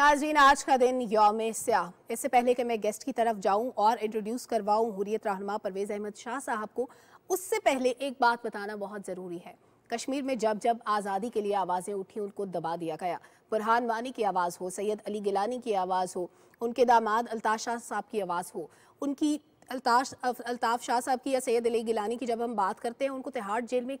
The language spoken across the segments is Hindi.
नाजीन आज का दिन योम स्याह। इससे पहले कि मैं गेस्ट की तरफ़ जाऊँ और इंट्रोड्यूस करवाऊं हुरियत रहनमा परवेज़ अहमद शाह साहब को, उससे पहले एक बात बताना बहुत ज़रूरी है। कश्मीर में जब जब आज़ादी के लिए आवाज़ें उठी, उनको दबा दिया गया। बुरहान वानी की आवाज़ हो, सैयद अली गिलानी की आवाज़ हो, उनके दामाद अल्ताश शाह साहब की आवाज़ हो, उनकी अल्ताश अल्ताफ़ शाह साहब की या सैयद अली गिलानी की जब हम बात करते हैं, उनको तिहाड़ जेल में एक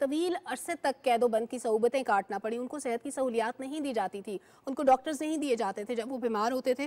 तवील अरसे तक कैदो बंद की सहूबतें काटना पड़ी। उनको सेहत की सहूलियात नहीं दी जाती थी। उनको डॉक्टर्स नहीं दिए जाते थे जब वो बीमार होते थे।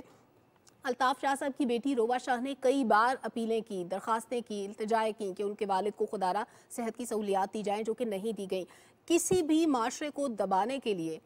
अल्ताफ़ शाह साहब की बेटी रोवा शाह ने कई बार अपीलें की दरख्वास्तें की, इल्तजाएँ की कि उनके वालिद को खुदारा सेहत की सहूलियात दी जाएँ, जो कि नहीं दी गई। किसी भी माशरे को दबाने के लिए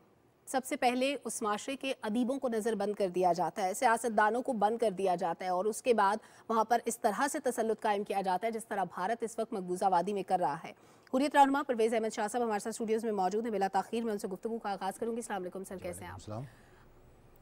सबसे पहले उस माशरे के अदीबों को नज़र बंद कर दिया जाता है सियासतदानों को बंद कर दिया जाता है और उसके बाद वहाँ पर इस तरह से तसलुत कायम किया जाता है जिस तरह भारत इस वक्त मकबूजा वादी में कर रहा है। हुरियत रहनुमा परवेज़ अहमद शाह साहब हमारे साथ स्टूडियोज़ में मौजूद है। बिला तखीर मैं उनसे गुफ्तु का आगाज़ करूँगी। असल सर कैसे हैं आप?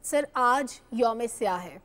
सर आज योम स्याह है।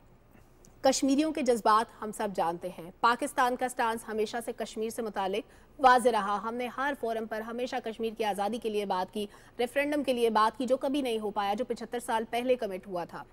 कश्मीरियों के जज्बात हम सब जानते हैं। पाकिस्तान का स्टांस हमेशा से कश्मीर से मुतालिक वाज रहा। हमने हर फोरम पर हमेशा कश्मीर की आज़ादी के लिए बात की रेफरेंडम के लिए बात की, जो कभी नहीं हो पाया, जो पचहत्तर साल पहले कमिट हुआ था।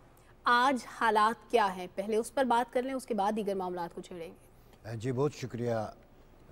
आज हालात क्या हैं? पहले उस पर बात कर लें, उसके बाद दीगर मामला को छेड़ेंगे। जी, बहुत शुक्रिया।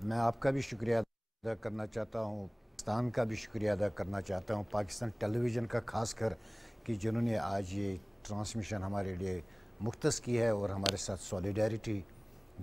मैं आपका भी शुक्रिया अदा करना चाहता हूँ, पाकिस्तान का भी शुक्रिया अदा करना चाहता हूँ। पाकिस्तान टेलीविज़न का खास कर कि जिन्होंने आज ये ट्रांसमिशन हमारे लिए मुख्त की है और हमारे साथ सॉलिडारिटी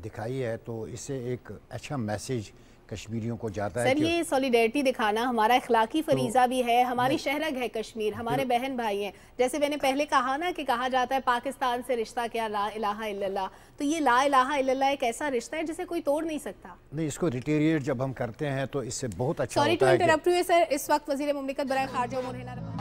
दिखाई है तो इससे एक अच्छा मैसेज कश्मीरियों को जाता सर है सर ये सॉलिडेरिटी दिखाना हमारा इखलाकी तो फरीजा तो, भी है। हमारी शहरग है कश्मीर हमारे बहन भाई हैं। जैसे मैंने पहले कहा ना कि कहा जाता है पाकिस्तान से रिश्ता क्या ला इलाहा इल्लल्लाह। तो ये ला इलाहा इल्लल्लाह एक ऐसा रिश्ता है जिसे कोई तोड़ नहीं सकता। नहीं इसको रिटेरिएट जब हम करते हैं तो इससे बहुत अच्छा sorry to interrupt you sir इस वक्त वज़ीर मुमलिकत बराए खारजा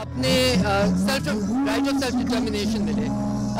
अपने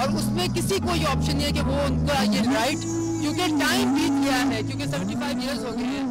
और उसमें किसी को ये ऑप्शन नहीं है कि वो उनका ये राइट क्योंकि टाइम बीत गया है, क्योंकि 75 इयर्स हो गए हैं,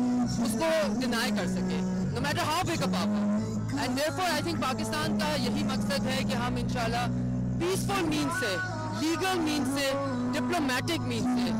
उसको डिनाई कर सके। No matter how big power and therefore I think Pakistan का यही मकसद है कि हम इंशाल्लाह पीसफुल मीन से लीगल मीन से डिप्लोमेटिक मीन से,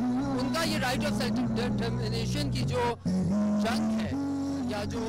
उनका ये राइट ऑफ़ सेल्फ डिटर्मिनेशन की जो जंग है, या जो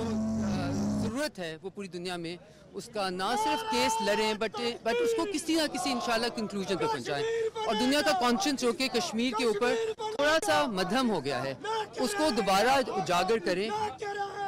ज़रूरत है वो पूरी दुनिया में उसका ना सिर्फ़ केस लड़ें बट बट उसको किसी ना किसी इंशाल्लाह कंक्लूजन पे पहुंचाएँ। और दुनिया का कॉन्शियस जो कि कश्मीर के ऊपर थोड़ा सा मध्यम हो गया है। उसको दोबारा उजागर करें।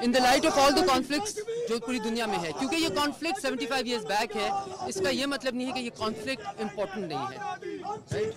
In the light of all the conflict जो पूरी दुनिया में है क्योंकि ये कॉन्फ्लिक्ट 75 इयर्स बैक है इसका ये मतलब नहीं है कि ये कॉन्फ्लिक्ट इम्पोर्टेंट नहीं है। राइट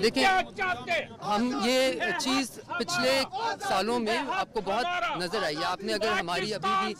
देखिए हम ये चीज़ पिछले सालों में आपको बहुत नज़र आई। है आपने अगर हमारी अभी भी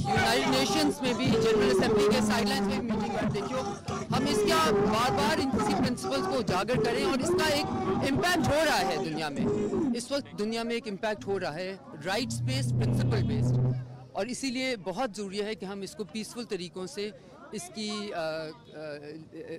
यूनाइटेड नेशंस में भी जनरल असेंबली के साइडलाइन में मीटिंग कर देखियो हम इसका बार बार इन किसी प्रिंसिपल्स को उजागर करें और इसका एक इम्पैक्ट हो रहा है दुनिया में। इस वक्त दुनिया में एक इम्पैक्ट हो रहा है राइट्स बेस्ड प्रिंसिपल बेस्ड और इसीलिए बहुत ज़रूरी है कि हम इसको पीसफुल तरीक़ों से इसकी आ, आ,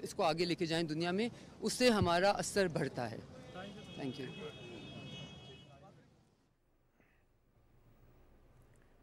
इसको आगे लेके जाएँ दुनिया में उससे हमारा असर बढ़ता है। थैंक यू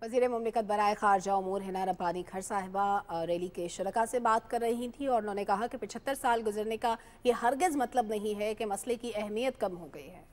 वज़ीर ममलिकत बरए खारजा उमूर हिना रब्बानी खर साहिबा रैली के शुरा से बात कर रही थी और उन्होंने कहा कि पचहत्तर साल गुजरने का ये हरगज़ मतलब नहीं है कि मसले की अहमियत कम हो गई है।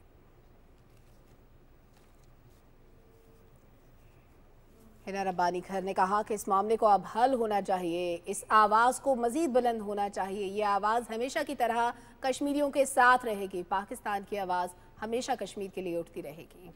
हिना रब्बानी खर ने कहा कि इस मामले को अब हल होना चाहिए, इस आवाज़ को मज़ीद बुलंद होना चाहिए। ये आवाज़ हमेशा की तरह कश्मीरियों के साथ रहेगी, पाकिस्तान की आवाज़ हमेशा कश्मीर के लिए उठती रहेगी।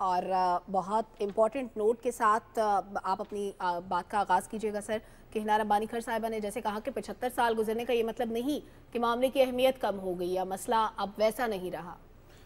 और बहुत इंपॉर्टेंट नोट के साथ आप अपनी बात का आगाज़ कीजिएगा, सर, कि हिना रब्बानी खर साहिबा ने जैसे कहा कि पचहत्तर साल गुजरने का ये मतलब नहीं कि मामले की अहमियत कम हो गई या मसला अब वैसा नहीं रहा।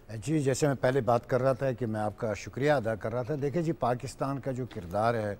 जी, जैसे मैं पहले बात कर रहा था कि मैं आपका शुक्रिया अदा कर रहा था। देखिए जी, पाकिस्तान का जो किरदार है,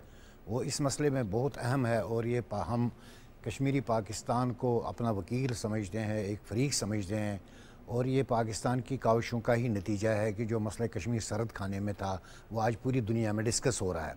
वो इस मसले में बहुत अहम है और ये हम कश्मीरी पाकिस्तान को अपना वकील समझते हैं, एक फरीक समझते हैं और ये पाकिस्तान की काविशों का ही नतीजा है कि जो मसला कश्मीर सरहद खाने में था, वो आज पूरी दुनिया में डिस्कस हो रहा है।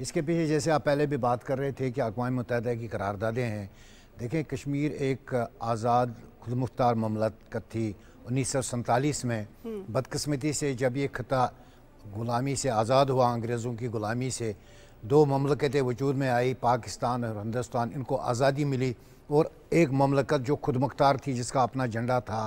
इसके पीछे जैसे आप पहले भी बात कर रहे थे कि अकवा मुतहदा की करारदादें हैं देखें कश्मीर एक आज़ाद खुद मुख्तार ममलकत थी उन्नीस में हम्म। बदकस्मती से जब ये खता ग़ुलामी से आज़ाद हुआ अंग्रेज़ों की ग़ुलामी से दो ममलकतें वजूद में आई पाकिस्तान और हिंदुस्तान इनको आज़ादी मिली और एक ममलकत जो खुद मुख्तार थी जिसका अपना झंडा था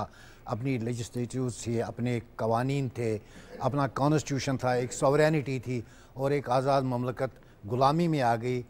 अपनी लेजिस्लेटिव थी अपने कवानीन थे अपना कॉन्स्टिट्यूशन था एक सॉवरेनिटी थी और एक आज़ाद ममलकत ग़ुलामी में आ गई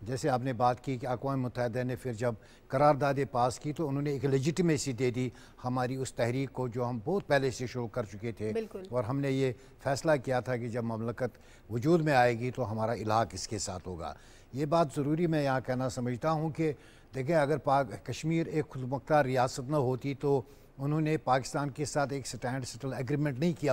जैसे आपने बात की कि अकवा मुतहदा ने फिर जब करारदादे पास की तो उन्होंने एक लेजिटमेसी दे दी हमारी उस तहरीक को जो हम बहुत पहले से शुरू कर चुके थे। और हमने ये फैसला किया था कि जब ममलकत वजूद में आएगी तो हमारा इलाक इसके साथ होगा। ये बात ज़रूरी मैं यहाँ कहना समझता हूँ कि देखें अगर पाक कश्मीर एक खुद मुख्तार रियासत न होती तो उन्होंने पाकिस्तान के साथ एक स्टैंड सेटल एग्रीमेंट नहीं किया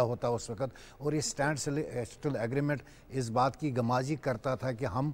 होता उस वक्त। और ये स्टैंड सेटल एग्रीमेंट इस बात की गमाजी करता था कि हम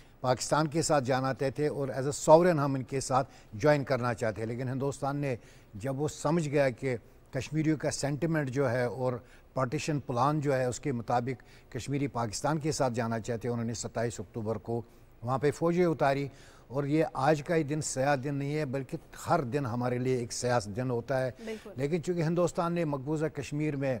पाकिस्तान के साथ जाना चाहते थे और एज ए सॉवरन हम इनके साथ ज्वाइन करना चाहते हैं। लेकिन हिंदुस्तान ने जब वो समझ गया कि कश्मीरियों का सेंटिमेंट जो है और पार्टीशन प्लान जो है उसके मुताबिक कश्मीरी पाकिस्तान के साथ जाना चाहते हैं उन्होंने सत्ताईस अक्टूबर को वहाँ पे फ़ौजें उतारी। और ये आज का ही दिन सयाह दिन नहीं है बल्कि हर दिन हमारे लिए एक सयास दिन होता है। लेकिन चूँकि हिंदुस्तान ने मकबूजा कश्मीर में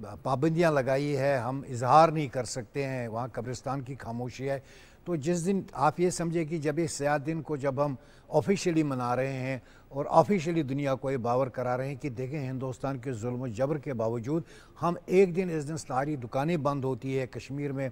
पाबंदियाँ लगाई है, हम इजहार नहीं कर सकते हैं, वहाँ कब्रिस्तान की खामोशी है। तो जिस दिन आप ये समझे कि जब इस सयाह दिन को जब हम ऑफिशियली मना रहे हैं और ऑफिशियली दुनिया को ये बावर करा रहे हैं कि देखें हिंदुस्तान के जुल्म जबर के बावजूद हम एक दिन इस दिन सारी दुकानें बंद होती है, कश्मीर में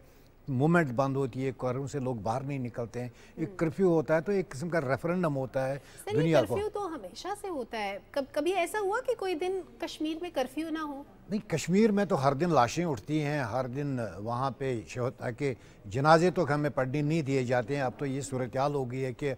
मूवमेंट बंद होती है घरों से लोग बाहर नहीं निकलते हैं। एक कर्फ्यू होता है तो एक किस्म का रेफरेंडम होता है दुनिया को। तो हमेशा से होता है। कब कभी ऐसा हुआ कि कोई दिन कश्मीर में कर्फ्यू ना हो? नहीं कश्मीर में तो हर दिन लाशें उठती हैं हर दिन वहाँ पे होता है कि जनाजे तो हमें पढ़ने नहीं दिए जाते हैं। अब तो ये सूरत हो गई है कि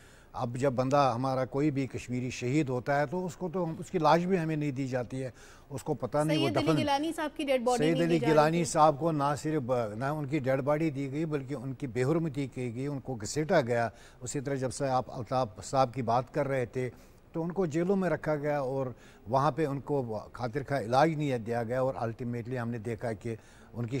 अब जब बंदा हमारा कोई भी कश्मीरी शहीद होता है तो उसको तो उसकी लाश भी हमें नहीं दी जाती है। उसको पता नहीं वो दफन गिलानी साहब की डेड बॉडी सैद अली गिलानी साहब को ना सिर्फ़ ना उनकी डेड बॉडी दी गई बल्कि उनकी बेहरमती की गई उनको घसीटा गया। उसी तरह जब से आप अल्ताफ़ साहब की बात कर रहे थे तो उनको जेलों में रखा गया और वहाँ पे उनको खातिर का इलाज नहीं दिया गया और अल्टीमेटली हमने देखा कि उनकी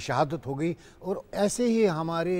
शहादत हो गई। और ऐसे ही हमारे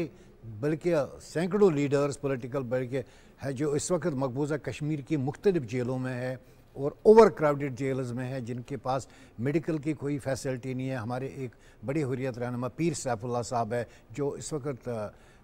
बल्कि सैकड़ों लीडर्स पॉलिटिकल बल्कि है, जो इस वक्त मकबूजा कश्मीर की मुख्तलिफ़ जेलों में है और ओवर क्राउडेड जेल्स में है, जिनके पास मेडिकल की कोई फैसिलिटी नहीं है। हमारे एक बड़ी हुरियत रहनमा पीर सैफुल्ला साहब है, जो इस वक्त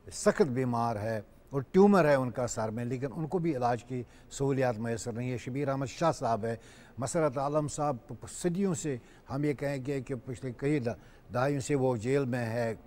सख्त बीमार है और ट्यूमर है उनका सर में, लेकिन उनको भी इलाज की सहूलियात मैसर नहीं है। शबीर अहमद शाह साहब है, मसरत आलम साहब, सदियों से हम ये कहेंगे कि पिछले कई दहाइयों से वो जेल में है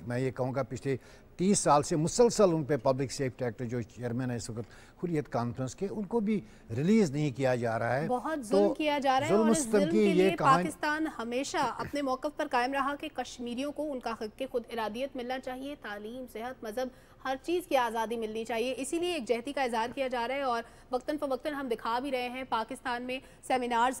मैं ये कहूँगा पिछले तीस साल से मुसलसल उन पर पब्लिक सेफ्टी एक्ट जो चेयरमैन है इस वक्त हुरियत कॉन्फ्रेंस के उनको भी रिलीज़ नहीं किया जा रहा है। बहुत जुल्म तो किया जा रहा है और इस जुल्म के लिए पाकिस्तान हमेशा अपने मौकफ पर कायम रहा कि कश्मीरियों को उनका हक के खुद इरादियत मिलना चाहिए तालीम सेहत मज़हब हर चीज़ की आज़ादी मिलनी चाहिए। इसीलिए एक जहती का इजहार किया जा रहा है और वक्ता फ़वक्ता हम दिखा भी रहे हैं पाकिस्तान में सेमिनार्स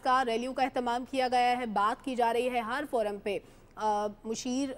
का रैलियों का अहतमाम किया गया है बात की जा रही है हर फोरम पे। मुशीर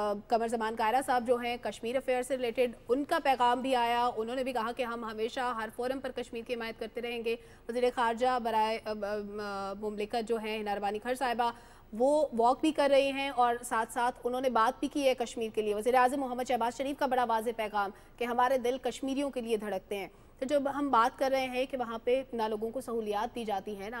कमर जमान कायरा साहब जो हैं, कश्मीर अफेयर से रिलेटेड उनका पैगाम भी आया। उन्होंने भी कहा कि हम हमेशा हर फोरम पर कश्मीर की हिमायत करते रहेंगे। वज़ीर खारजा, बरए ममलिकत जो हैं नारबानी खर साहिबा, वो वॉक भी कर रही हैं और साथ साथ उन्होंने बात भी की है कश्मीर के लिए। वजी अजम मोहम्मद शहबाज शरीफ का बड़ा वाज पैगाम कि हमारे दिल कश्मीरियों के लिए धड़कते हैं। तो जब हम बात कर रहे हैं कि वहाँ पे ना लोगों को सहूलियात दी जाती हैं, ना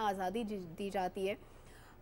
आज़ादी दी जाती है,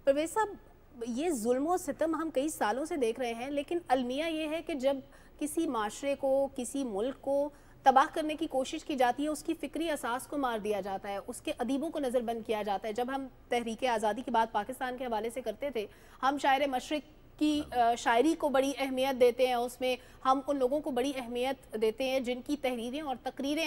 परवेज साहब ये जुल्म सितम हम कई सालों से देख रहे हैं, लेकिन अलमिया ये है कि जब किसी माशरे को, किसी मुल्क को तबाह करने की कोशिश की जाती है, उसकी फिक्री असास को मार दिया जाता है, उसके अदीबों को नज़रबंद किया जाता है। जब हम तहरीक आज़ादी की बात पाकिस्तान के हवाले से करते थे, हम शायर मशरक़ की शायरी को बड़ी अहमियत देते हैं, उसमें हम उन लोगों को बड़ी अहमियत देते हैं जिनकी तहरीरें और तकरीरें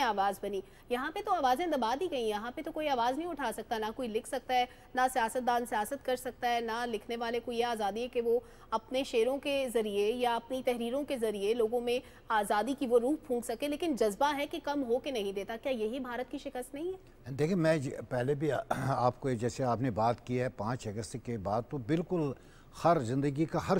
आवाज़ बनी। यहाँ पे तो आवाज़ें दबा दी गई यहाँ पे तो कोई आवाज़ नहीं उठा सकता, ना कोई लिख सकता है, ना सियासतदान सियासत कर सकता है, ना लिखने वाले को यह आज़ादी है कि वो अपने शेरों के ज़रिए या अपनी तहरीरों के ज़रिए लोगों में आज़ादी की वो रूह फूंक सके, लेकिन जज्बा है कि कम हो के नहीं देता। क्या यही भारत की शिकस्त नहीं है? देखिए, मैं पहले भी आपको जैसे आपने बात की है, पाँच अगस्त के बाद तो बिल्कुल हर ज़िंदगी का हर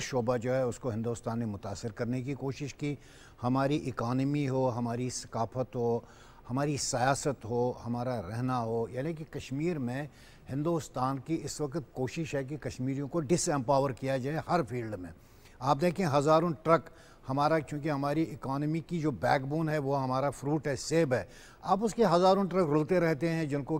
शोबा जो है उसको हिंदुस्तान ने मुतासर करने की कोशिश की। हमारी इकानमी हो, हमारी सकाफ़त हो, हमारी सियासत हो, हमारा रहना हो, यानी कि कश्मीर में हिंदुस्तान की इस वक्त कोशिश है कि कश्मीरियों को डिसम्पावर किया जाए हर फ़ील्ड में। आप देखें हज़ारों ट्रक हमारा, क्योंकि हमारी इकानमी की जो बैकबोन है वो हमारा फ्रूट है, सेब है। आप उसके हज़ारों ट्रक रुलते रहते हैं जिनको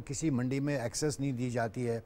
किसी मंडी में एक्सेस नहीं दी जाती है।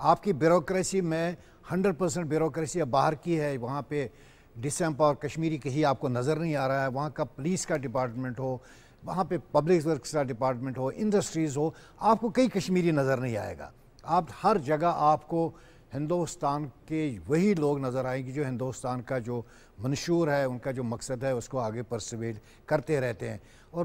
आपकी ब्यूरोक्रेसी में हंड्रेड परसेंट ब्यूरोक्रेसी बाहर की है, वहाँ पे डिसम्पावर कश्मीरी कहीं आपको नज़र नहीं आ रहा है, वहाँ का पुलिस का डिपार्टमेंट हो, वहाँ पे पब्लिक वर्क्स का डिपार्टमेंट हो इंडस्ट्रीज़ हो, आपको कई कश्मीरी नज़र नहीं आएगा। आप हर जगह आपको हिंदुस्तान के वही लोग नज़र आएँगे जो हिंदुस्तान का जो मंशूर है, उनका जो मकसद है, उसको आगे परसवेट करते रहते हैं। और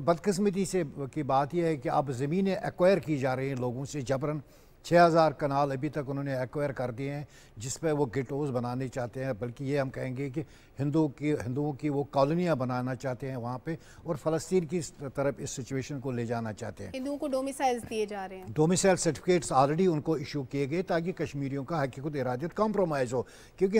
बदकस्मती से की बात यह है कि अब ज़मीनें एक्वायर की जा रही हैं लोगों से जबरन। छः हज़ार कनाल अभी तक उन्होंने एक्वायर कर दिए हैं जिस पर वो गेटोज़ बनाने चाहते हैं। बल्कि ये हम कहेंगे कि हिंदुओं की हिंदुओं की वो कॉलोनियाँ बनाना चाहते हैं वहाँ पे और फ़लस्तीन की तरफ़ इस सिचुएशन को ले जाना चाहते हैं। हिंदुओं को डोमिसाइल्स दिए जा रहे हैं। डोमिसाइल सर्टिफिकेट्स ऑलरेडी उनको इशू किए गए ताकि कश्मीरियों का हकीकत इरादत कॉम्प्रोमाइज़ हो। क्योंकि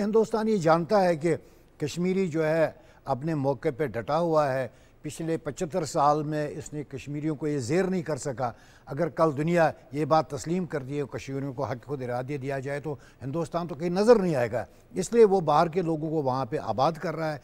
हिंदुस्तान ये जानता है कि कश्मीरी जो है अपने मौके पर डटा हुआ है पिछले पचहत्तर साल में इसने कश्मीरियों को ये जेर नहीं कर सका। अगर कल दुनिया ये बात तस्लीम कर दिए कश्मीरियों को हक खुद इरादे दिया जाए तो हिंदुस्तान तो कहीं नज़र नहीं आएगा। इसलिए वो बाहर के लोगों को वहाँ पे आबाद कर रहा है,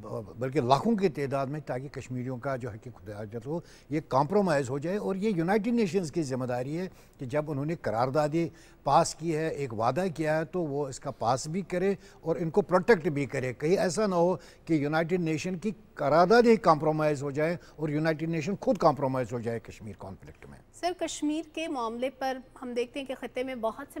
बल्कि लाखों की तादाद में, ताकि कश्मीरियों का जो हक खुद इरादत हो ये कॉम्प्रोमाइज़ हो जाए। और ये यूनाइटेड नेशंस की ज़िम्मेदारी है कि जब उन्होंने करारदादी पास की है, एक वादा किया है तो वो इसका पास भी करे और इनको प्रोटेक्ट भी करे। कहीं ऐसा ना हो कि यूनाइटेड नेशन की करारदादी कॉम्प्रोमाइज़ हो जाए और यूनाइटेड नेशन खुद कॉम्प्रोमाइज़ हो जाए कश्मीर कॉन्फ्लिक्ट में। सर कश्मीर के मामले पर हम देखते हैं कि ख़त्े में बहुत से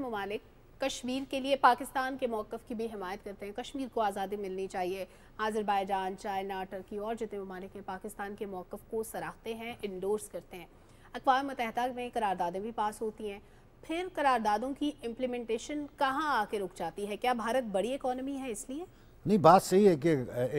ममालिक कश्मीर के लिए पाकिस्तान के मौक़ की भी हमायत करते हैं। कश्मीर को आज़ादी मिलनी चाहिए। आज़रबाईजान चाइना टर्की और जितने ममालिक हैं पाकिस्तान के मौक़ को सराहते हैं इंडोर्स करते हैं। अकवा मतहदा में करारदादें भी पास होती हैं। फिर करारदादों की इम्प्लीमेंटेशन कहाँ आके रुक जाती है? क्या भारत बड़ी इकोनॉमी है इसलिए? नहीं बात सही है कि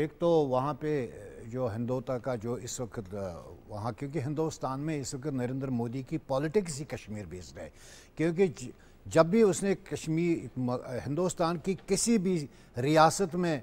एक तो वहाँ पे जो हिंदोता का जो इस वक्त वहाँ, क्योंकि हिंदुस्तान में इस वक्त नरेंद्र मोदी की पॉलिटिक्स ही कश्मीर बेस्ड है। क्योंकि जब भी उसने कश्मीर हिंदुस्तान की किसी भी रियासत में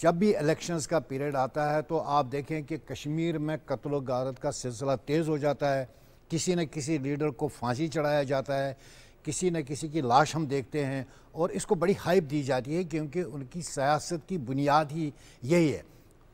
जब भी इलेक्शंस का पीरियड आता है तो आप देखें कि कश्मीर में कत्ल गारत का सिलसिला तेज़ हो जाता है। किसी न किसी लीडर को फांसी चढ़ाया जाता है। किसी न किसी की लाश हम देखते हैं और इसको बड़ी हाइप दी जाती है, क्योंकि उनकी सियासत की बुनियाद ही यही है।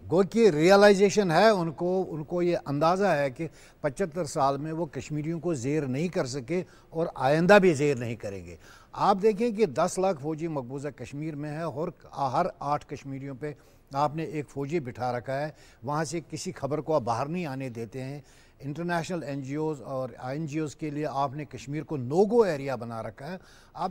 गो कि रियलाइजेशन है, उनको उनको ये अंदाज़ा है कि पचहत्तर साल में वो कश्मीरियों को जेर नहीं कर सके और आइंदा भी जेर नहीं करेंगे। आप देखें कि 10 लाख फौजी मकबूजा कश्मीर में है और हर आठ कश्मीरियों पे आपने एक फ़ौजी बिठा रखा है। वहाँ से किसी खबर को आप बाहर नहीं आने देते हैं। इंटरनेशनल एन और आई के लिए आपने कश्मीर को नोगो एरिया बना रखा है। आप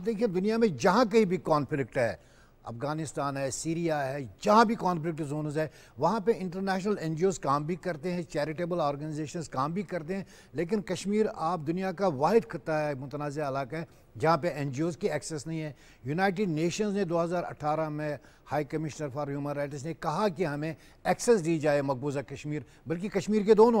देखिए दुनिया में जहाँ कहीं भी कॉन्फ्लिक्ट है अफ़गानिस्तान है, सीरिया है, जहाँ भी कॉन्फ्लिक्ट जोन है, वहाँ पे इंटरनेशनल एन काम भी करते हैं चैरिटेबल ऑर्गेनाइजेशन काम भी करते हैं, लेकिन कश्मीर आप दुनिया का वाद खत्ता है मुतनाज़ इलाका है, जहाँ पे एन की एक्सेस नहीं है। यूनाइटेड नेशंस ने 2018 में high commissioner for human rights ने कहा कि हमें एक्सेस दी जाए मकबूजा कश्मीर, बल्कि कश्मीर के दोनों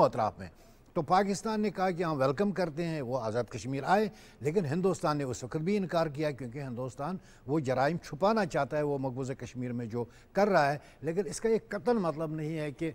अतराफ़ में। तो पाकिस्तान ने कहा कि हम वेलकम करते हैं वो आज़ाद कश्मीर आए लेकिन हिंदुस्तान ने उस वक्त भी इनकार किया क्योंकि हिंदुस्तान वो जराइम छुपाना चाहता है वो मकबूज़ कश्मीर में जो कर रहा है। लेकिन इसका एक कतन मतलब नहीं है कि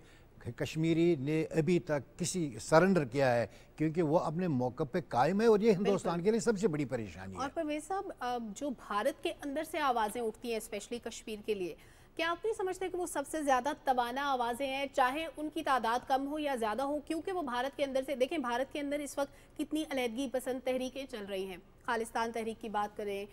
कश्मीरी ने अभी तक किसी सरेंडर किया है क्योंकि वो अपने मौके पे कायम है और ये हिंदुस्तान के लिए सबसे बड़ी परेशानी और है। और परवेज साहब जो भारत के अंदर से आवाज़ें उठती हैं स्पेशली कश्मीर के लिए क्या आप नहीं समझते कि वो सबसे ज़्यादा तबाना आवाज़ें हैं? चाहे उनकी तादाद कम हो या ज़्यादा हो, क्योंकि वो भारत के अंदर से, देखें, भारत के अंदर इस वक्त कितनी अलीहदगी पसंद तहरीकें चल रही हैं। खालिस्तान तहरीक की बात करें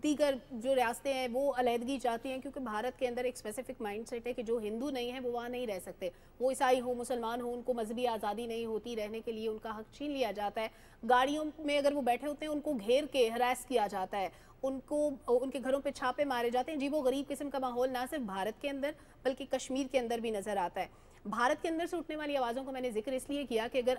दीगर जो रियासतें हैं, वो अलीहदगी चाहती हैं क्योंकि भारत के अंदर एक स्पेसिफिक माइंड सेट है कि जो हिंदू नहीं है, वो वहाँ नहीं रह सकते। वो ईसाई हो, मुसलमान हो, उनको मजहबी आज़ादी नहीं होती, रहने के लिए उनका हक छीन लिया जाता है। गाड़ियों में अगर वो बैठे होते हैं, उनको घेर के हरास किया जाता है। उनको, उनके घरों पे छापे मारे जाते हैं। जी, वो गरीब किस्म का माहौल ना सिर्फ़ भारत के अंदर, बल्कि कश्मीर के अंदर भी नज़र आता है। भारत के अंदर से उठने वाली आवाज़ों को मैंने ज़िक्र इसलिए किया कि अगर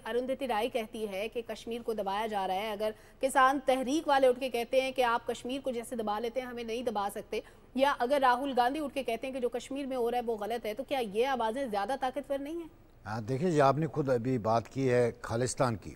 अरुंधति राय कहती है कि कश्मीर को दबाया जा रहा है अगर किसान तहरीक वाले उठ के कहते हैं कि आप कश्मीर को जैसे दबा लेते हैं हमें नहीं दबा सकते या अगर राहुल गांधी उठ के कहते हैं कि जो कश्मीर में हो रहा है वो गलत है तो क्या ये आवाज़ें ज़्यादा ताकतवर नहीं है? हाँ, देखिए जी आपने खुद अभी बात की है खालिस्तान की।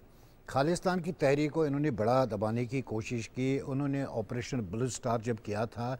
खालिस्तान की तहरीक को इन्होंने बड़ा दबाने की कोशिश की। उन्होंने ऑपरेशन ब्लू स्टार जब किया था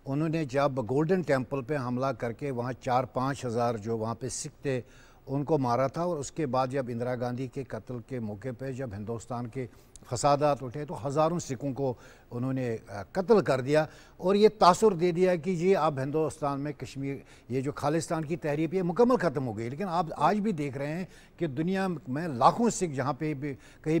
उन्होंने जब गोल्डन टेंपल पे हमला करके वहाँ चार पाँच हज़ार जो वहाँ पे सिख थे, उनको मारा था और उसके बाद जब इंदिरा गांधी के कत्ल के मौके पे जब हिंदुस्तान के फसादात उठे तो हज़ारों सिखों को उन्होंने कत्ल कर दिया और ये तासर दे दिया कि ये अब हिंदुस्तान में कश्मीर, ये जो खालिस्तान की तहरीप ये मुकम्मल ख़त्म हो गई। लेकिन आप आज भी देख रहे हैं कि दुनिया में लाखों सिख जहाँ पे भी, कहीं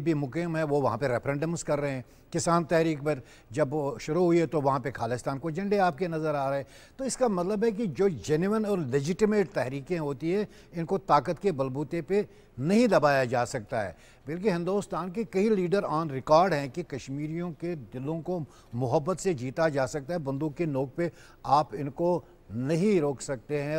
भी मुकम है, वो वहाँ पे रेफरेंडम्स कर रहे हैं। किसान तहरीक पर जब वो शुरू हुई है तो वहाँ पे खालिस्तान को झंडे आपके नज़र आ रहे हैं। तो इसका मतलब है कि जो जेनवन और लेजिटमेट तहरीकें होती हैं, इनको ताकत के बलबूते पे नहीं दबाया जा सकता है। बल्कि हिंदुस्तान के कई लीडर ऑन रिकॉर्ड हैं कि कश्मीरियों के दिलों को मोहब्बत से जीता जा सकता है। बंदूक के नोक पे आप इनको नहीं रोक सकते हैं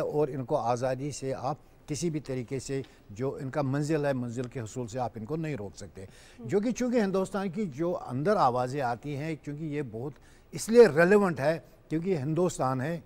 और इनको आज़ादी से आप किसी भी तरीके से जो इनका मंजिल है, मंजिल के हसूल से आप इनको नहीं रोक सकते। जो कि चूँकि हिंदुस्तान की जो अंदर आवाज़ें आती हैं क्योंकि ये बहुत इसलिए रेलिवेंट है क्योंकि हिंदुस्तान है,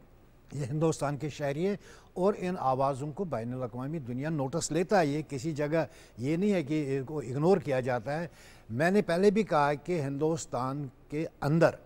ये हिंदुस्तान के शहरी है और इन आवाज़ों को बैन अवी दुनिया नोटिस लेता है। ये किसी जगह ये नहीं है कि इनको इग्नोर किया जाता है। मैंने पहले भी कहा कि हिंदुस्तान के अंदर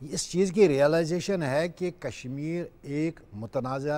इस चीज़ की रियलाइजेशन है कि कश्मीर एक मुतनाज़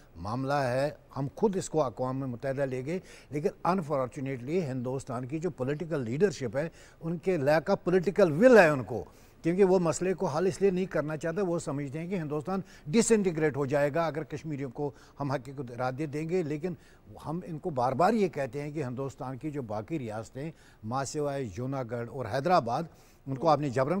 मामला है। हम खुद इसको अकवा मुतह ले गए, लेकिन अनफॉर्चुनेटली हिंदुस्तान की जो पॉलिटिकल लीडरशिप है, उनके लैक ऑफ़ पॉलिटिकल विल है उनको। क्योंकि वो मसले को हल इसलिए नहीं करना चाहते, वो समझते हैं कि हिंदुस्तान डिसइंटीग्रेट हो जाएगा अगर कश्मीरियों को हम हकीकत इरादे देंगे। लेकिन हम इनको बार बार ये कहते हैं कि हिंदुस्तान की जो बाकी रियासतें मासेवाए जूनागढ़ और हैदराबाद, उनको आपने जबरन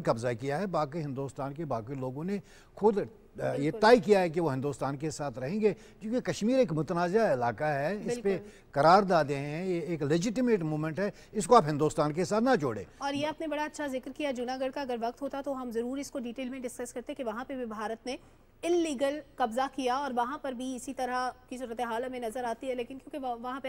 कब्जा किया है। बाकी हिंदुस्तान के बाकी लोगों ने खुद ये तय किया है कि वो हिंदुस्तान के साथ रहेंगे क्योंकि कश्मीर एक मुतनाज़ इलाका है इस पर करारदादे हैं ये एक लेजिटिमेट मूवमेंट है इसको आप हिंदुस्तान के साथ ना जोड़े। और ये आपने बड़ा अच्छा ज़िक्र किया जूनागढ़ का अगर वक्त होता तो हम ज़रूर इसको डिटेल में डिस्कस करते कि वहाँ पे भी भारत ने इलीगल कब्जा किया और वहाँ पर भी इसी तरह की सूरत हाल हमें नज़र आती है, लेकिन क्योंकि वहाँ पे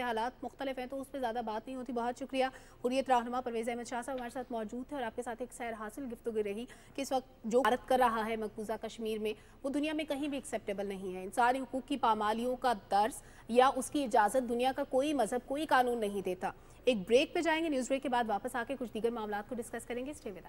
हालात मुख्तलिफ़ हैं तो उस पर ज़्यादा बात नहीं होती। बहुत शुक्रिया। हुरियत रहनुमा परवेज़ अहमद शाह साहब हमारे साथ मौजूद थे और आपके साथ एक सैर हासिल गुफ्तु रही कि इस वक्त जो भारत कर रहा है मकबूजा कश्मीर में, वो दुनिया में कहीं भी एक्सेप्टेबल नहीं है। इंसानी हकूक़ की पामालियों का दर्ज या उसकी इजाज़त दुनिया का कोई मज़हब, कोई कानून नहीं देता। एक ब्रेक पर जाएँगे न्यूज़ ब्रेक के बाद वापस आके कुछ दीगर मामला को डिस्कस करेंगे। स्टे विद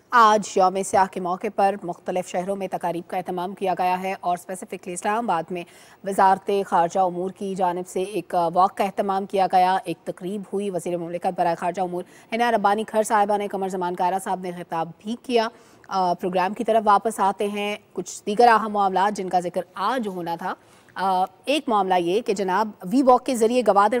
आज योम स्याह के मौके पर मुख्तलिफ़ शहरों में तकारीब का अहतमाम किया गया है और स्पेसिफिकली इस्लामाबाद में वजारत खारजा अमूर की जानब से एक वॉक का अहतमाम किया गया। एक तकरीब हुई वजी ममलिकत बर खारजा अमूर हिना रब्बानी खर साहिबा ने कमर जमान कारा साहब ने खिताब भी किया। प्रोग्राम की तरफ़ वापस आते हैं। कुछ दीगर अहम मामला जिनका ज़िक्र आज होना था एक मामला ये कि जनाब, वी वॉक के ज़रिए गवादर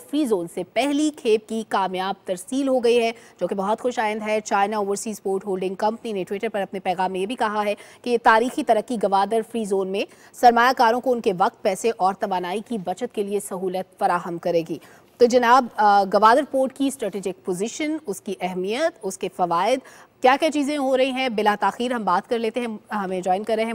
फ्री जोन से पहली खेप की कामयाब तरसील हो गई है, जो कि बहुत खुश आइंद है। China overseas port holding company ने ट्विटर पर अपने पैगाम में ये भी कहा है कि ये तारीखी तरक्की गवादर फ्री जोन में सरमाकारों को उनके वक्त पैसे और तोानाई की बचत के लिए सहूलत फराहम करेगी। तो जनाब गवादर पोर्ट की स्ट्रेटेजिक पोजीशन उसकी अहमियत, उसके फ़वाद क्या क्या चीज़ें हो रही हैं? बिला ताखिर हम बात कर लेते हैं। हमें ज्वाइन कर रहे हैं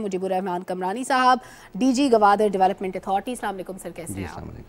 मुजीबुररहमान कमरानी साहब डीजी गवादर डेवलपमेंट अथॉरिटी अलैक्म सर कैसे हैं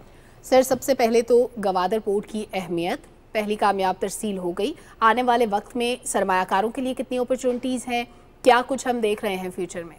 सर सबसे पहले तो गवादर पोर्ट की अहमियत। पहली कामयाब तरसील हो गई। आने वाले वक्त में सरमाकारों के लिए कितनी अपॉर्चुनिटीज़ हैं? क्या कुछ हम देख रहे हैं फ्यूचर में?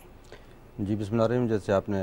जी बिस्मिल्लाह जैसे आपने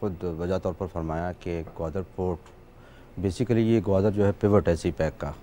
खुद वजह तौर पर फरमाया कि ग्वादर पोर्ट बेसिकली ये ग्वादर जो है पिवट है सी पैक का।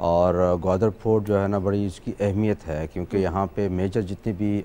और ग्वादर फोर्ट जो है ना बड़ी इसकी अहमियत है क्योंकि हम्म। यहाँ पे मेजर जितनी भी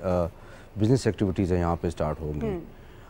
बिज़नेस एक्टिविटीज़ हैं यहाँ पे स्टार्ट होंगी हम्म।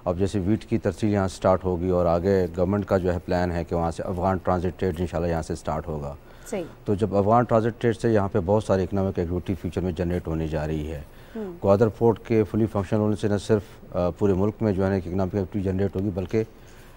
अब जैसे वीट की तरसील यहाँ स्टार्ट होगी और आगे गवर्नमेंट का जो है प्लान है कि वहाँ से अफगान ट्रांजिट ट्रेड इन इंशाल्लाह यहाँ से स्टार्ट होगा सही तो जब अफगान ट्रांजिट ट्रेड से यहाँ पे बहुत सारी इकनॉमिक एक्टिविटी फ्यूचर में जनरेट होने जा रही है हम्म। ग्वादर फोर्ट के फुली फ़ंक्शन होने से न सिर्फ़ पूरे मुल्क में जो है ना इकनॉमिक एक्टिविटी जनरेट होगी बल्कि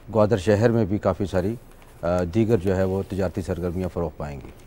ग्वादर शहर में भी काफ़ी सारी दीगर जो है वो तजारती सरगर्मियाँ फ़रोग पाएँगी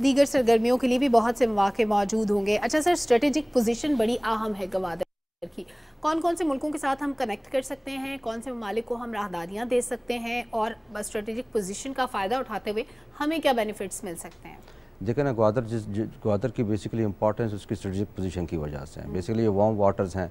दीगर सरगर्मियों के लिए भी बहुत से मौके मौजूद होंगे। अच्छा सर स्ट्रेटेजिक पोजीशन बड़ी अहम है गवादर की। कौन कौन से मुल्कों के साथ हम कनेक्ट कर सकते हैं? कौन से ममालिक को हम राहदारियाँ दे सकते हैं? और स्ट्रेटेजिक पोजीशन का फ़ायदा उठाते हुए हमें क्या बेनिफिट्स मिल सकते हैं? देखिए ना, ग्वादर जिस ग्वादर की बेसिकली इंपॉर्टेंस उसकी स्ट्रेटेजिक पोजीशन की वजह से है। बेसिकली ये वार्म वाटर्स हैं।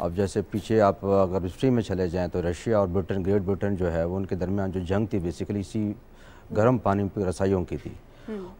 अब जैसे पीछे आप अगर हिस्ट्री में चले जाएँ तो रशिया और ब्रिटेन, ग्रेट ब्रिटेन जो है, वो उनके दरमियान जो जंग थी बेसिकली इसी गर्म पानी रसाइयों की थी।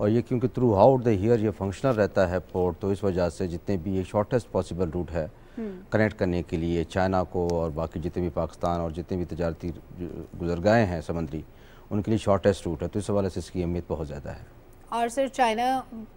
और ये क्योंकि थ्रू आउट द ईयर ये फंक्शनल रहता है पोर्ट तो इस वजह से जितने भी ये शॉर्टेस्ट पॉसिबल रूट है कनेक्ट हम्म। करने के लिए चाइना को और बाकी जितने भी पाकिस्तान और जितने भी तजारती गुजरगाहें हैं समंदरी उनके लिए शॉर्टेस्ट रूट है तो इस हवाले से इसकी अहमियत बहुत ज़्यादा है और सर चाइना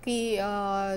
की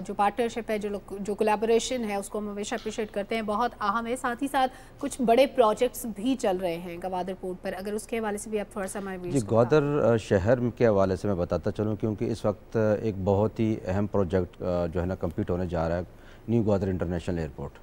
जो पार्टनरशिप है जो जो कोलेबोरेशन है उसको हम हमेशा अप्रिशिएट करते हैं। बहुत अहम है। साथ ही साथ कुछ बड़े प्रोजेक्ट्स भी चल रहे हैं गवादर पोर्ट पर। अगर उसके हवाले से भी आप थोड़ा सा हमारे जी ग्वादर शहर के हवाले से मैं बताता चलूँ क्योंकि इस वक्त एक बहुत ही अहम प्रोजेक्ट जो है ना कंप्लीट होने जा रहा है न्यू ग्वादर इंटरनेशनल एयरपोर्ट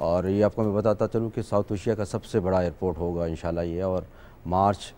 और ये आपको मैं बताता चलूँ कि साउथ एशिया का सबसे बड़ा एयरपोर्ट होगा इन ये और मार्च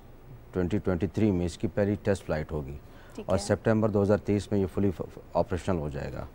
2023 में इसकी पहली टेस्ट फ़्लाइट होगी। और सितंबर 2023 में ये फुली ऑपरेशनल हो जाएगा।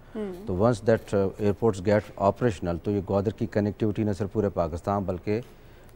तो once that airports get operational तो ये ग्वादर की कनेक्टिविटी न सिर्फ़ पूरे पाकिस्तान बल्कि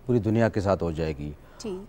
पूरी दुनिया के साथ हो जाएगी।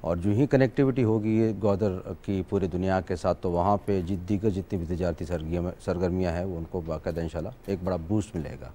और जो ही कनेक्टिविटी होगी ये ग्वादर की पूरी दुनिया के साथ तो वहाँ पे दीगर जितनी भी तजारती सरगर्मियाँ हैं उनको बाकायदा इंशाल्लाह एक बड़ा बूस्ट मिलेगा।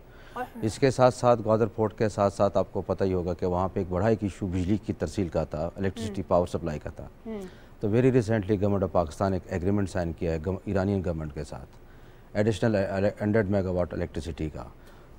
इसके साथ साथ ग्वादर फोर्ट के साथ साथ आपको पता ही होगा कि वहाँ पे एक बड़ा एक इशू बिजली की तरसील का था इलेक्ट्रिसिटी पावर सप्लाई का था। हम्म। तो very recently government of Pakistan एक एग्रीमेंट साइन किया है ईरानियन गवर्नमेंट के साथ एडिशनल हंड्रेड मेगावाट इलेक्ट्रिसिटी का।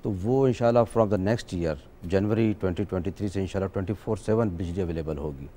तो वो इंशाल्लाह फ्रॉम द नेक्स्ट ईयर जनवरी 2023 से इंशाल्लाह 24/7 बिजली अवेलेबल होगी।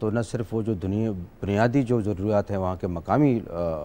तो न सिर्फ़ वो जो दुनिया बुनियादी जो ज़रूरियात हैं वहाँ के मकामी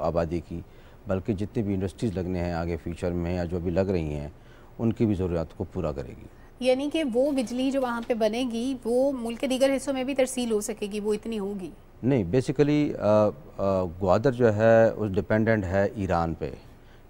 आबादी की, बल्कि जितनी भी इंडस्ट्रीज़ लगने हैं आगे फ्यूचर में या जो भी लग रही हैं, उनकी भी ज़रूरत को पूरा करेगी। यानी कि वो बिजली जो वहाँ पे बनेगी, वो मुल्क के दीगर हिस्सों में भी तरसील हो सकेगी, वो इतनी होगी। नहीं बेसिकली ग्वादर जो है उस डिपेंडेंट है ईरान पे।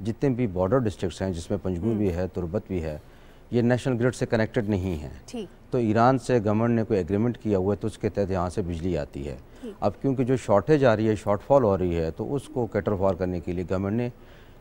जितने भी बॉर्डर डिस्ट्रिक्ट्स हैं जिसमें पंजगुर भी है तुरबत भी है ये नेशनल ग्रिड से कनेक्टेड नहीं है। तो ईरान से गवर्नमेंट ने कोई एग्रीमेंट किया हुआ है तो उसके तहत यहाँ से बिजली आती है। अब क्योंकि जो शॉर्टेज आ रही है शॉर्टफॉल हो रही है तो उसको कैटर फॉर करने के लिए गवर्नमेंट ने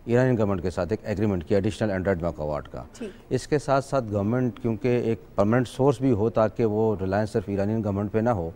ईरानी गवर्नमेंट के साथ एक एग्रीमेंट किया एडिशनल हंड्रेड मेगावाट का। इसके साथ साथ गवर्नमेंट क्योंकि एक परमानेंट सोर्स भी हो ताकि वो रिलायंस सिर्फ़ ईरानी गवर्नमेंट पे ना हो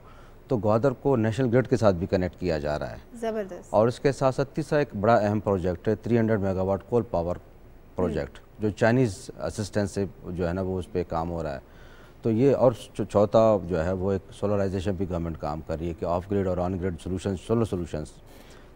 तो ग्वादर को नेशनल ग्रिड के साथ भी कनेक्ट किया जा रहा है। ज़बरदस्त। और इसके साथ साथ तीसरा एक बड़ा अहम प्रोजेक्ट है 300 मेगावाट कोल पावर प्रोजेक्ट जो चाइनीज़ असिस्टेंस से जो है ना वो उस पर काम हो रहा है। तो ये और चौथा जो है वो एक सोलराइजेशन भी गवर्नमेंट काम कर रही है कि ऑफ़ ग्रिड और on grid solution solar solutions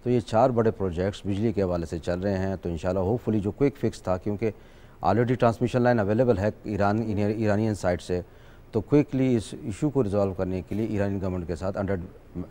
तो ये चार बड़े प्रोजेक्ट्स बिजली के हवाले से चल रहे हैं तो इंशाल्लाह होपफुली जो क्विक फिक्स था क्योंकि ऑलरेडी ट्रांसमिशन लाइन अवेलेबल है ईरान ईरानियन साइड से तो क्विकली इस इशू को रिजॉल्व करने के लिए ईरानी गवर्नमेंट के साथ अंडर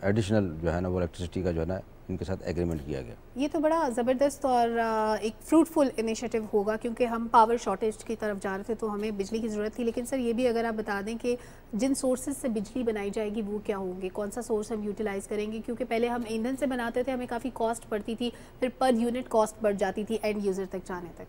एडिशनल जो है ना वो इलेक्ट्रिसिटी का जो है ना इनके साथ एग्रीमेंट किया गया। ये तो बड़ा ज़बरदस्त और एक फ्रूटफुल इनिशिएटिव होगा क्योंकि हम पावर शॉर्टेज की तरफ़ जा रहे थे तो हमें बिजली की ज़रूरत थी। लेकिन सर, ये भी अगर आप बता दें कि जिन सोर्सेज से बिजली बनाई जाएगी, वो क्या होंगे? कौन सा सोर्स हम यूटिलाइज़ करेंगे? क्योंकि पहले हम ईंधन से बनाते थे, हमें काफ़ी कॉस्ट पड़ती थी, फिर पर यूनिट कॉस्ट बढ़ जाती थी एंड यूज़र तक जाने तक।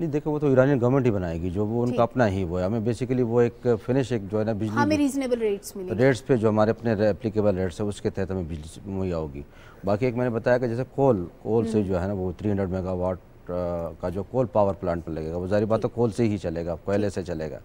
नहीं देखो वो तो ईरानी गवर्नमेंट ही बनाएगी जो वो उनका अपना ही वो है। हमें बेसिकली वो एक फिनिश एक जो है ना बिजली हमें रीजनेबल रेट्स मिलेंगे। रेट्स पे जो हमारे अपने एप्लीकेबल रेट्स है उसके तहत हमें बिजली मुहैया होगी बाकी एक मैंने बताया कि जैसे कोल कोल से हम्म। जो है ना वो 300 मेगावाट का जो कोल पावर प्लांट पर लगेगा। वो जारी बात है कोल से ही चलेगा कोयले से चलेगा।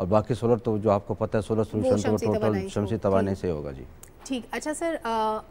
और बाकी सोलर तो जो आपको पता है सोलर सोल्यूशन तो टोटल शमसी तवाने से होगा जी। ठीक। अच्छा सर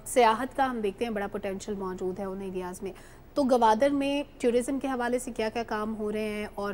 सियाहत का हम देखते हैं बड़ा पोटेंशियल मौजूद है उन एरियाज़ में। तो गवादर में टूरिज़्म के हवाले से क्या क्या काम हो रहे हैं और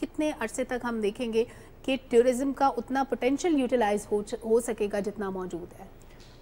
कितने अरसे तक हम देखेंगे कि टूरिज़्म का उतना पोटेंशियल यूटिलाइज हो हो सकेगा जितना मौजूद है?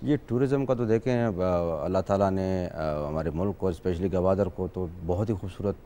ये टूरिज़्म का तो देखें अल्लाह ताला ने हमारे मुल्क को स्पेशली गवादर को तो बहुत ही खूबसूरत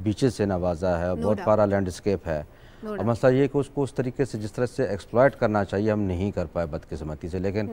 बीचेस से नवाजा है बहुत पारा लैंडस्केप है। और मसला ये कि उसको उस तरीके से जिस तरह से एक्सप्लॉयट करना चाहिए हम नहीं कर पाए बदकिस्मती से। लेकिन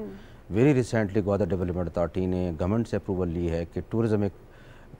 very recently Gwadar development authority ने गवर्नमेंट से अप्रूवल ली है कि टूरिज़्म एक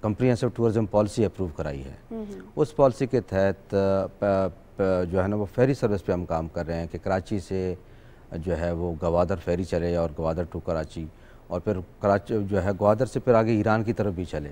कंप्रीहेंसिव टूरिज़्म पॉलिसी अप्रूव कराई है। उस पॉलिसी के तहत जो है ना वो फेरी सर्विस पे हम काम कर रहे हैं कि कराची से जो है वो गवादर फेरी चले और गवादर टू कराची और फिर कराची जो है गवादर से फिर आगे ईरान की तरफ़ भी चले।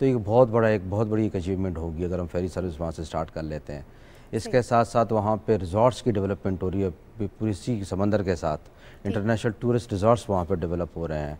तो एक बहुत बड़ा एक बहुत बड़ी एक अचीवमेंट होगी अगर हम फेरी सर्विस वहाँ से स्टार्ट कर लेते हैं। इसके साथ साथ वहाँ पे रिजॉर्ट्स की डेवलपमेंट हो रही है पूरी सी समंदर के साथ। इंटरनेशनल टूरिस्ट रिजॉर्ट्स वहाँ पर डेवलप हो रहे हैं।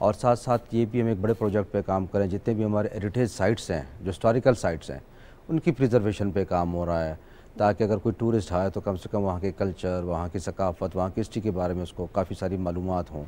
और साथ साथ ये भी हम एक बड़े प्रोजेक्ट पे काम करें जितने भी हमारे हेरिटेज साइट्स हैं जो हिस्टोरिकल साइट्स हैं उनकी प्रिजर्वेशन पे काम हो रहा है ताकि अगर कोई टूरिस्ट आए तो कम से कम वहाँ के कल्चर वहाँ की सकाफ़त वहाँ की हिस्ट्री के बारे में उसको काफ़ी सारी मालूम हों।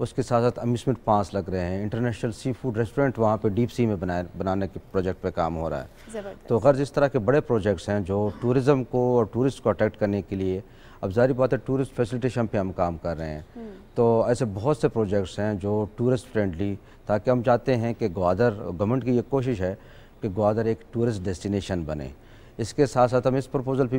उसके साथ साथ अम्यूसमेंट पास लग रहे हैं इंटरनेशनल सी फ़ूड रेस्टोरेंट वहाँ पे डीप सी में बनाए बनाने के प्रोजेक्ट पे काम हो रहा है। तो अगर जिस तरह के बड़े प्रोजेक्ट्स हैं जो टूरिज़्म को और टूरिस्ट को अट्रैक्ट करने के लिए अब जारी बात है टूरिस्ट फैसिलिटेशन पे हम काम कर रहे हैं। हम्म। तो ऐसे बहुत से प्रोजेक्ट्स हैं जो टूरिस्ट फ्रेंडली ताकि हम चाहते हैं कि ग्वादर गवर्नमेंट की ये कोशिश है कि ग्वादर एक टूरिस्ट डेस्टिनेशन बने। इसके साथ साथ हम इस प्रपोज़ल पर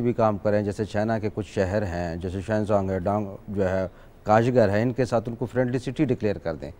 भी काम करें जैसे चाइना के कुछ शहर हैं जैसे शहजांग है डांग जो है काशगर है इनके साथ उनको फ्रेंडली सिटी डिक्लेयर कर दें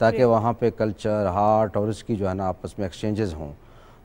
ताकि वहाँ पे कल्चर हार्ट और इसकी जो है ना आपस में एक्सचेंजेस हों।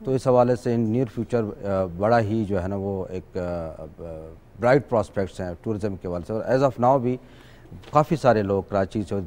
तो इस हवाले से इन नियर फ्यूचर बड़ा ही जो है ना वो एक ब्राइट प्रॉस्पेक्ट्स हैं टूरिज़्म के हवाले से। और एज़ ऑफ़ नाउ भी काफ़ी सारे लोग कराची से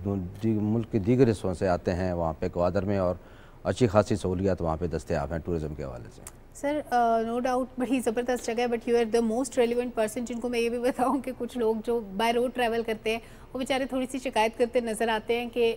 मुल्क के दीगर हिस्सों से आते हैं वहाँ पे ग्वादर में और अच्छी खासी सहूलियात वहाँ पे दस्तियाब हैं टूरिज़्म के हवाले से। सर नो डाउट बड़ी ज़बरदस्त जगह है but you are the most relevant person जिनको मैं ये भी बताऊँ कि कुछ लोग जो बाय रोड ट्रैवल करते हैं, वो बेचारे थोड़ी सी शिकायत करते नज़र आते हैं कि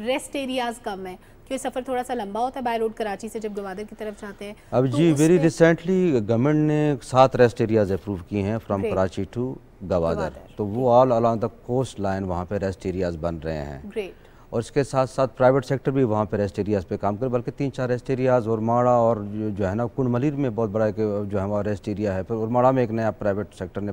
रेस्ट एरियाज़ कम है। क्योंकि सफ़र थोड़ा सा लंबा होता है बाय रोड कराची से जब गवादर की तरफ़ जाते हैं अब तो जी वेरी रिसेंटली गवर्नमेंट ने सात रेस्ट एरियाज़ अप्रूव किए हैं फ्रॉम कराची टू गवादर तो वो all along the coast line वहाँ पे रेस्ट एरियाज़ बन रहे हैं। ग्रेट और इसके साथ साथ प्राइवेट सेक्टर भी वहाँ पे रेस्ट एरियाज़ पे काम करे बल्कि तीन चार रेस्ट एरियाज़ उरमाड़ा और जो, है ना कुंडमलिर में बहुत बड़ा जो है वहाँ रेस्ट एरिया है। फिर उरमाड़ा में एक नया प्राइवेट सेक्टर ने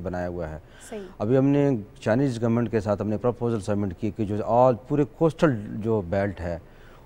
बनाया हुआ है। सही। अभी हमने चाइनीज़ गवर्नमेंट के साथ हमने प्रपोजल सबमिट की कि जो ऑल पूरे कोस्टल जो बेल्ट है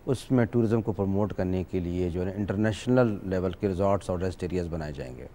उसमें टूरिज़्म को प्रमोट करने के लिए जो है इंटरनेशनल लेवल के रिजॉर्ट्स और रेस्ट एरियाज़ बनाए जाएँगे।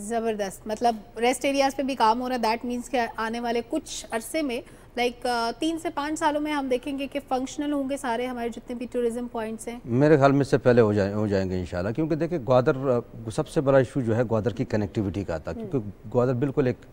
ज़बरदस्त। मतलब रेस्ट एरियाज़ पे भी काम हो रहा है दैट मीन्स कि आने वाले कुछ अरसे में लाइक तीन से पाँच सालों में हम देखेंगे कि फंक्शनल होंगे सारे हमारे जितने भी टूरिज़्म पॉइंट्स हैं। मेरे ख्याल में इससे पहले हो जाए हो जाएँगे इंशाल्लाह क्योंकि देखिए ग्वादर सबसे बड़ा इशू जो है ग्वादर की कनेक्टिविटी का था क्योंकि ग्वादर बिल्कुल एक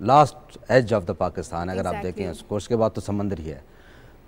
last edge of the Pakistan अगर आप देखें उसको उसके बाद तो समंदर ही है।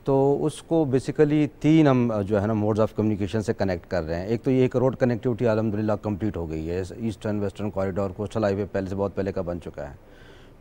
तो उसको बेसिकली तीन हम जो है ना मोड्स ऑफ़ कम्युनिकेशन से कनेक्ट कर रहे हैं। एक तो ये एक रोड कनेक्टिविटी अलहमदिल्ला कंप्लीट हो गई है। Eastern western corridor coastal highway पहले से बहुत पहले का बन चुका है।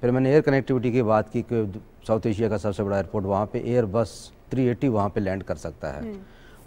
फिर मैंने एयर कनेक्टिविटी की बात की कि साउथ एशिया का सबसे बड़ा एयरपोर्ट वहाँ पर एयर बस 380 वहाँ पे लैंड कर सकता है।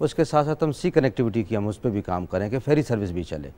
उसके साथ साथ हम सी कनेक्टिविटी की हम उस पर भी काम करें कि फेरी सर्विस भी चले।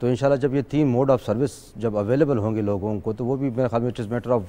तो इंशाल्लाह जब ये तीन मोड ऑफ़ सर्विस जब अवेलेबल होंगे लोगों को तो वो भी मेरे ख्याल में it is matter of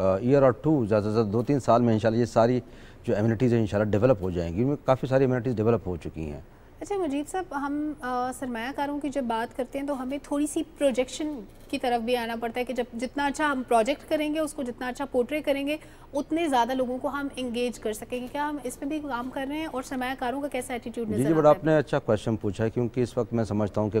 year और टू ज़्यादा से ज़्यादा दो तीन साल में इंशाल्लाह ये सारी जो एम्यूनिटीज़ हैं इंशाल्लाह डेवलप हो जाएँगी। उनमें काफ़ी सारी एम्यूनिटीज़ डेवलप हो चुकी हैं। अच्छा मुजीब साहब हम सरमायाकारों की जब बात करते हैं तो हमें थोड़ी सी प्रोजेक्शन की तरफ़ भी आना पड़ता है कि जब जितना अच्छा हम प्रोजेक्ट करेंगे उसको जितना अच्छा पोर्ट्रे करेंगे उतने ज़्यादा लोगों को हम इंगेज कर सकेंगे। क्या हम इसमें भी काम कर रहे हैं? और सरमायाकारों का कैसा एटीट्यूड जी जी बड़ा है? आपने अच्छा क्वेश्चन पूछा है क्योंकि इस वक्त मैं समझता हूँ कि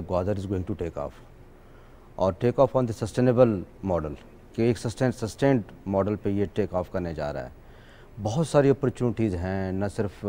Gwadar is going to take off और take off on the sustainable model कि एक सस्टेंड मॉडल पर ये टेक ऑफ़ करने जा रहा है। बहुत सारी अपॉर्चुनिटीज़ हैं न सिर्फ़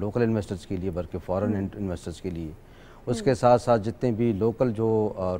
लोकल इन्वेस्टर्स के लिए बल्कि फॉरेन इन्वेस्टर्स के लिए। उसके साथ साथ जितने भी लोकल जो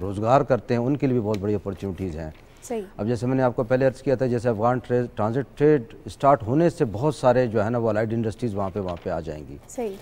रोज़गार करते हैं उनके लिए भी बहुत बड़ी अपॉर्चुनिटीज़ हैं। सही। अब जैसे मैंने आपको पहले अर्ज़ किया था जैसे Afghan trade transit trade start होने से बहुत सारे जो है ना वो अलाइड इंडस्ट्रीज़ वहाँ पे वहाँ पे आ जाएँगी। सही।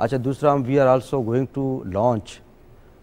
अच्छा दूसरा हम we are also going to launch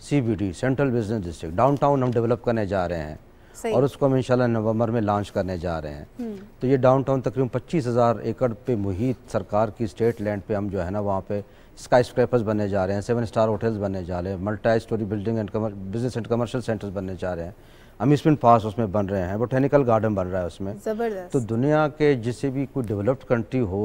CBD central business district downtown हम डेवलप करने जा रहे हैं। और उसको हम इंशाल्लाह नवंबर में लॉन्च करने जा रहे हैं। तो ये डाउनटाउन तकरीबन पच्चीस हज़ार एकड़ पे मुहित सरकार की स्टेट लैंड पे हम जो है ना वहाँ पे स्काई स्क्रैपर्स बनने जा रहे हैं सेवन स्टार होटल्स बनने जा रहे हैं multi storey building and business and commercial centres बनने जा रहे हैं। अम्यूजमेंट पार्क उसमें बन रहे हैं बोटेनिकल गार्डन बन रहा है उसमें। ज़बरदस्त। तो दुनिया के जिसे भी कोई डेवलप्ड कंट्री हो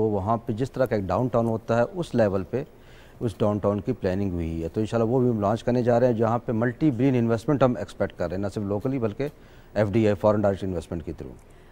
वहाँ पे जिस तरह का एक डाउनटाउन होता है उस लेवल पे उस डाउनटाउन की प्लानिंग हुई है। तो इंशाल्लाह वो भी हम लॉन्च करने जा रहे हैं जहाँ पे मल्टी बिलियन इन्वेस्टमेंट हम एक्सपेक्ट कर रहे हैं ना सिर्फ़ लोकली बल्कि F D I foreign direct investment के थ्रू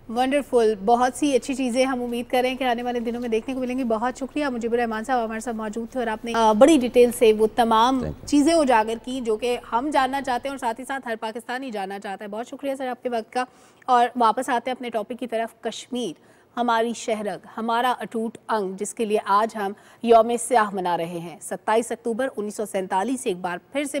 वंडरफुल बहुत सी अच्छी चीज़ें हम उम्मीद करें कि आने वाले दिनों में देखने को मिलेंगी। बहुत शुक्रिया मुजीबुर रहमान साहब हमारे साथ मौजूद थे और आपने बड़ी डिटेल से वो तमाम चीज़ें उजागर की जो कि हम जानना चाहते हैं और साथ ही साथ हर पाकिस्तानी जानना चाहता है। बहुत शुक्रिया सर आपके वक्त का। और वापस आते हैं अपने टॉपिक की तरफ़ कश्मीर। हमारी शहरग, हमारा अटूट अंग, जिसके लिए आज हम योम स्याह मना रहे हैं। 27 अक्टूबर उन्नीस से एक बार फिर से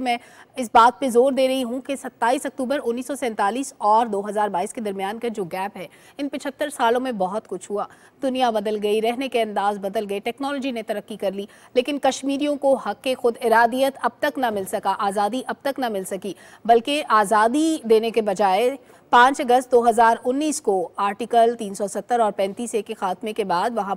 मैं इस बात पे ज़ोर दे रही हूँ कि 27 अक्टूबर उन्नीस सौ सैंतालीस और 2022 के दरमियान का जो गैप है, इन 75 सालों में बहुत कुछ हुआ। दुनिया बदल गई, रहने के अंदाज बदल गए, टेक्नोलॉजी ने तरक्की कर ली, लेकिन कश्मीरियों को हक खुद इरादियत अब तक ना मिल सका, आज़ादी अब तक ना मिल सकी, बल्कि आज़ादी देने के बजाय 5 अगस्त 2019 को आर्टिकल 370 और 35 ए के खात्मे के बाद वहाँ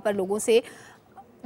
पर लोगों से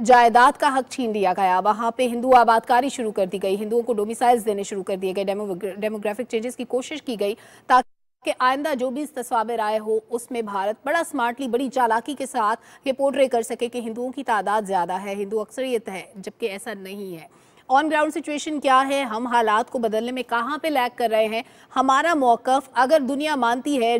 जायदाद का हक छीन लिया गया। वहाँ पे हिंदू आबादकारी शुरू कर दी गई। हिंदुओं को डोमिसाइल्स देने शुरू कर दिए गए। डेमोग्राफिक चेंजेस की कोशिश की गई ताकि आइंदा जो भी तस्वाब राय हो, उसमें भारत बड़ा स्मार्टली बड़ी चालाकी के साथ ये पोर्ट्रे कर सके कि हिंदुओं की तादाद ज़्यादा है। हिंदू अक्सरियत है जबकि ऐसा नहीं है। ऑन ग्राउंड सिचुएशन क्या है? हम हालात को बदलने में कहाँ पे लैग कर रहे हैं? हमारा मौकफ अगर दुनिया मानती है,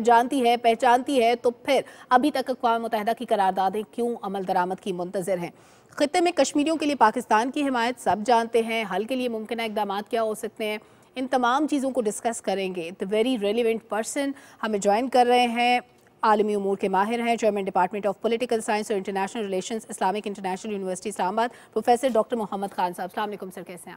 जानती है, पहचानती है तो फिर अभी तक अकवा मुतहदा की करारदादें क्यों अमल दरामद की मुंतजर हैं? खत्े में कश्मीरियों के लिए पाकिस्तान की हमायत सब जानते हैं। हल के लिए मुमकिन इकदाम क्या हो सकते हैं? इन तमाम चीज़ों को डिस्कस करेंगे। द वेरी रेलिवेंट पर्सन हमें ज्वाइन कर रहे हैं। आलमी उमूर के माहिर हैं chairman department of political science और international relations Islamic international university Islamabad professor doctor Mohammad Khan साहब सलाम सर कैसे हैं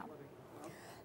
आप?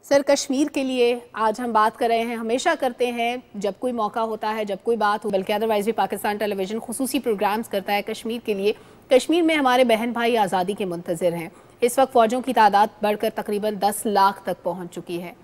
सर कश्मीर के लिए आज हम बात कर रहे हैं, हमेशा करते हैं, जब कोई मौका होता है, जब कोई बात हो, बल्कि अदरवाइज़ भी पाकिस्तान टेलीविज़न खसूसी प्रोग्राम्स करता है कश्मीर के लिए। कश्मीर में हमारे बहन भाई आज़ादी के मुंतजर हैं। इस वक्त फ़ौजों की तादाद बढ़कर तकरीबन 10 लाख तक पहुँच चुकी है।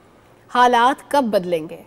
हालात कब बदलेंगे?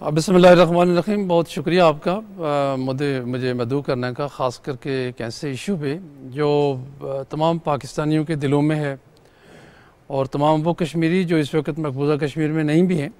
बसमीम बहुत शुक्रिया आपका। आ, मुझे मुझे मदू करने का ख़ास करके एक ऐसे इशू पे जो तमाम पाकिस्तानियों के दिलों में है और तमाम वो कश्मीरी जो इस वक्त मकबूजा कश्मीर में नहीं भी हैं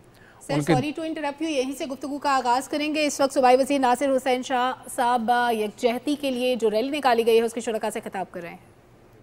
सॉरी टू इंटरप्ट यू यहीं से गुफ्तु का आगाज़ करेंगे। इस वक्त सूबाई वज़ीर नासिर हुसैन शाह साहब यकजहती के लिए जो रैली निकाली गई है उसके शुरा से खिताब कर रहे हैं।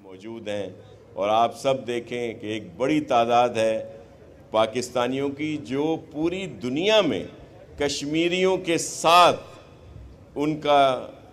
मौजूद हैं और आप सब देखें कि एक बड़ी तादाद है पाकिस्तानियों की जो पूरी दुनिया में कश्मीरियों के साथ उनका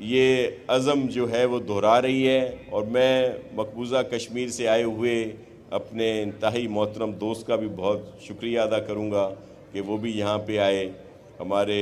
ये अज़म जो है वो दोहरा रही है और मैं मकबूजा कश्मीर से आए हुए अपने इंतहाई मोहतरम दोस्त का भी बहुत शुक्रिया अदा करूँगा कि वो भी यहाँ पे आए। हमारे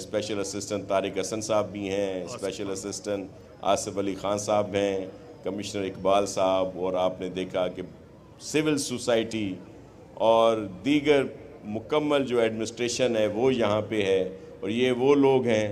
स्पेशल असिस्टेंट तारिक हसन साहब भी हैं स्पेशल असिस्टेंट आसिफ अली ख़ान साहब हैं कमिश्नर इकबाल साहब और आपने देखा कि सिविल सोसाइटी और दीगर मुकम्मल जो एडमिनिस्ट्रेशन है वो यहाँ पे है और ये वो लोग हैं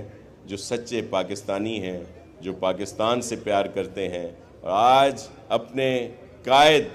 जो सच्चे पाकिस्तानी हैं जो पाकिस्तान से प्यार करते हैं। और आज अपने कायद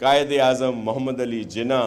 कायद आज़म मोहम्मद अली जिना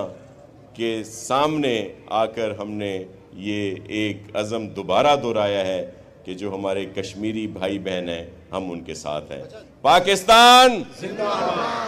के सामने आकर हमने ये एक अज़म दोबारा दोहराया है कि जो हमारे कश्मीरी भाई बहन हैं हम उनके साथ हैं। पाकिस्तान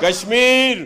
कश्मीर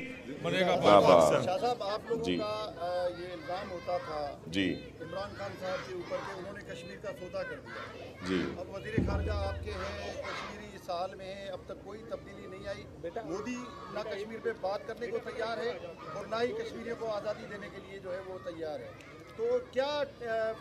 जी। ये इल्ज़ाम होता था। जी। इमरान खान साहब के ऊपर के उन्होंने कश्मीर का सौदा कर दिया। जी। अब वज़ीर खारजा आपके हैं कश्मीरी साल में है अब तक कोई तब्दीली नहीं आई। बेटा मोदी ना कश्मीर पे बात करने को तैयार है और ना ही कश्मीरियों को आज़ादी देने के लिए जो है वो तैयार है। तो क्या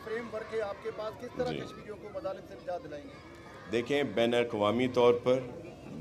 फ्रेम वर्क है आपके पास? किस तरह कश्मीरियों को मदालत से निजात दिलाएँगे? देखें बैन अवी तौर पर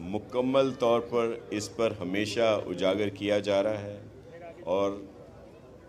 मुकम्मल तौर पर इस पर हमेशा उजागर किया जा रहा है और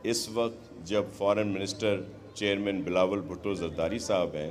इस वक्त जब foreign minister chairman Bilawal Bhutto Zardari साहब हैं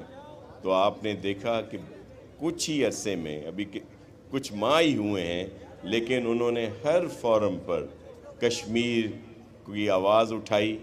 तो आपने देखा कि कुछ ही अरसे में, अभी कुछ माह ही हुए हैं, लेकिन उन्होंने हर फॉरम पर कश्मीर की आवाज़ उठाई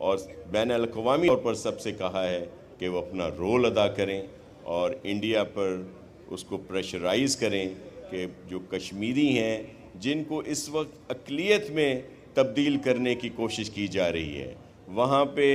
और बैन अवी तौर पर सबसे कहा है कि वो अपना रोल अदा करें और इंडिया पर उसको प्रेशराइज करें। कि जो कश्मीरी हैं जिनको इस वक्त अकलीत में तब्दील करने की कोशिश की जा रही है। वहाँ पे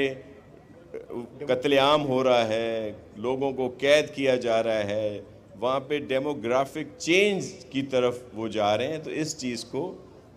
कत्लेआम हो रहा है लोगों को कैद किया जा रहा है वहाँ पे डेमोग्राफिक चेंज की तरफ़ वो जा रहे हैं तो इस चीज़ को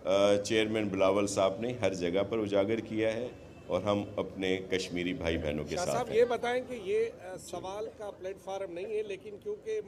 चेयरमैन बिलावल साहब ने हर जगह पर उजागर किया है और हम अपने कश्मीरी भाई बहनों के साथ साहब ये बताएँ कि ये सवाल का प्लेटफार्म नहीं है लेकिन क्योंकि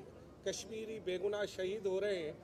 कश्मीरी बेगुनाह शहीद हो रहे हैं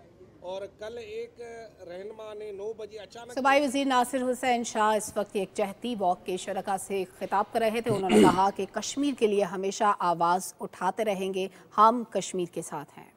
और कल एक रहनमा ने नौ बजे अचानक सूबाई वज़ीर नासिर हुसैन शाह इस वक्त एक चहती वॉक के शरका से खिताब कर रहे थे। उन्होंने कहा कि कश्मीर के लिए हमेशा आवाज़ उठाते रहेंगे। हम कश्मीर के साथ हैं।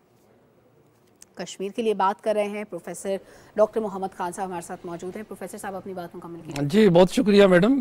कश्मीर के लिए बात कर रहे हैं। प्रोफेसर डॉक्टर मोहम्मद खान साहब हमारे साथ मौजूद हैं। प्रोफेसर साहब, अपनी बात मुकम्मल कीजिए जी, बहुत शुक्रिया मैडम।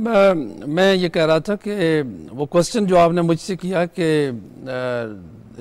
मैं ये कह रहा था कि वो क्वेश्चन जो आपने मुझसे किया कि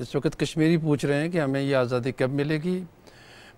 इस वक्त कश्मीरी पूछ रहे हैं कि हमें ये आज़ादी कब मिलेगी।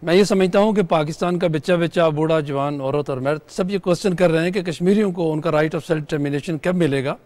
मैं ये समझता हूँ कि पाकिस्तान का बच्चा बच्चा बूढ़ा जवान, औरत और मर्द सब ये क्वेश्चन कर रहे हैं कि कश्मीरियों को उनका राइट ऑफ़ सेल्फ डिटर्मिनेशन कब मिलेगा।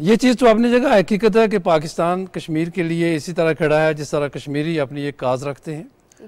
ये चीज़ तो अपनी जगह हकीकत है कि पाकिस्तान कश्मीर के लिए इसी तरह खड़ा है जिस तरह कश्मीरी अपनी एक काज रखते हैं।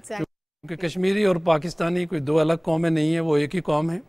क्योंकि कश्मीरी और पाकिस्तानी कोई दो अलग कौमें नहीं है वो एक ही कौम है।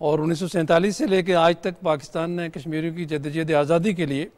और उन्नीस सौ सैंतालीस से लेकर आज तक पाकिस्तान ने कश्मीरियों की जदजद आज़ादी के लिए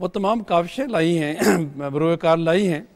वो तमाम काविशें लाई हैं बरोकार लाई हैं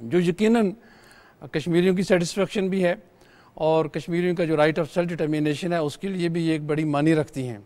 जो यकीनन कश्मीरियों की सेटिस्फेक्शन भी है और कश्मीरियों का जो राइट ऑफ़ सेल्फ डिटर्मिनेशन है उसके लिए भी ये एक बड़ी मानी रखती हैं।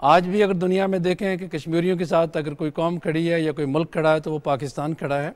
आज भी अगर दुनिया में देखें कि कश्मीरियों के साथ अगर कोई कौम खड़ी है या कोई मुल्क खड़ा है तो वो पाकिस्तान खड़ा है।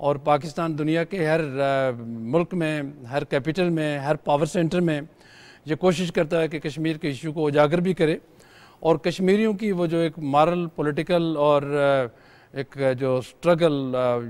और पाकिस्तान दुनिया के हर मुल्क में हर कैपिटल में हर पावर सेंटर में ये कोशिश करता है कि कश्मीर के इशू को उजागर भी करे। और कश्मीरियों की वो जो एक मॉरल पॉलिटिकल और एक जो स्ट्रगल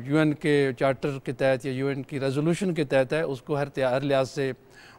यूएन के चार्टर के तहत या यूएन की रेजोल्यूशन के तहत है उसको हर हर लिहाज से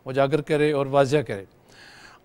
उजागर करे और वाजह करे।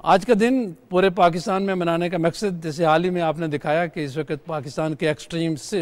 आज का दिन पूरे पाकिस्तान में मनाने का मकसद जैसे हाल ही में आपने दिखाया कि इस वक्त पाकिस्तान के एक्सट्रीम से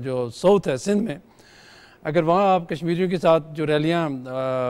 जो साउथ है सिंध में अगर वहाँ आप कश्मीरियों के साथ जो रैलियाँ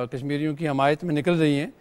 कश्मीरियों की हमायत में निकल रही हैं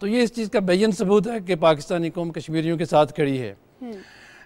तो ये इस चीज़ का बेन सबूत है कि पाकिस्तानी कौम कश्मीरियों के साथ खड़ी है हम्म।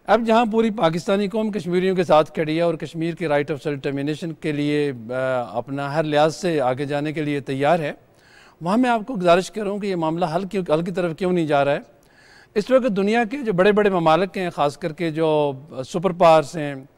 अब जहाँ पूरी पाकिस्तानी कौम कश्मीरियों के साथ खड़ी है और कश्मीर के राइट ऑफ़ सेल्फ टर्मिनेशन के लिए अपना हर लिहाज से आगे जाने के लिए तैयार है वहाँ मैं आपको गुजारिश करूँ कि ये मामला हल क्यों हल की तरफ़ क्यों नहीं जा रहा है इस वक्त दुनिया के जो बड़े बड़े ममालक हैं, ख़ास करके जो सुपर पावर्स हैं,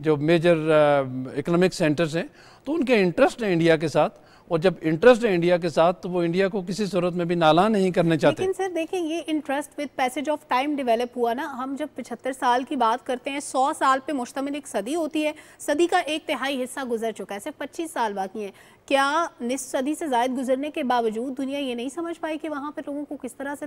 जो मेजर इकनॉमिक सेंटर्स हैं तो उनके इंटरेस्ट हैं इंडिया के साथ और जब इंटरेस्ट है इंडिया के साथ तो वो इंडिया को किसी सूरत में भी नाला नहीं करने चाहते। लेकिन सर, देखें, ये interest with passage of time develop हुआ ना, हम जब पिछहत्तर साल की बात करते हैं, सौ साल पे मुश्तमिल एक सदी होती है, सदी का एक तिहाई हिस्सा गुजर चुका है, सिर्फ़ पच्चीस साल बाकी हैं। क्या निस सदी से जायद गुजरने के बावजूद दुनिया ये नहीं समझ पाई कि वहाँ पर लोगों को किस तरह से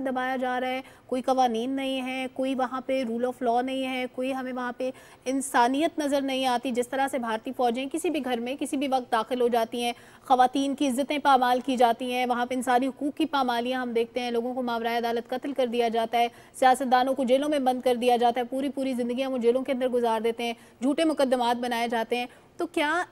दबाया जा रहा है? कोई कवानीन नहीं है, कोई वहाँ पे रूल ऑफ़ लॉ नहीं है, कोई हमें वहाँ पे इंसानियत नज़र नहीं आती। जिस तरह से भारतीय फ़ौजें किसी भी घर में, किसी भी वक्त दाखिल हो जाती हैं, ख़वातीन की इज़्ज़तें पामाल की जाती हैं, वहाँ पर इंसानी हकूक़ की पामालियाँ हम देखते हैं, लोगों को मावरा अदालत कत्ल कर दिया जाता है, सियासतदानों को जेलों में बंद कर दिया जाता है पूरी पूरी ज़िंदगी वो जेलों के अंदर गुजार देते हैं, झूठे मुकदमात बनाए जाते हैं। तो क्या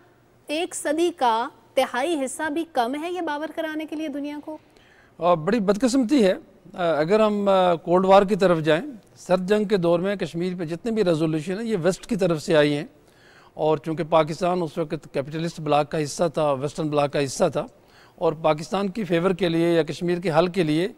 एक सदी का तिहाई हिस्सा भी कम है ये बावर कराने के लिए दुनिया को? बड़ी बदकस्मती है। अगर हम कोल्ड वार की तरफ़ जाएँ सर्द जंग के दौर में कश्मीर पे जितने भी रेजोल्यूशन है ये वेस्ट की तरफ़ से आई हैं। और चूँकि पाकिस्तान उस वक्त कैपिटलिस्ट ब्लॉक का हिस्सा था वेस्टर्न ब्लॉक का हिस्सा था और पाकिस्तान की फेवर के लिए या कश्मीर के हल के लिए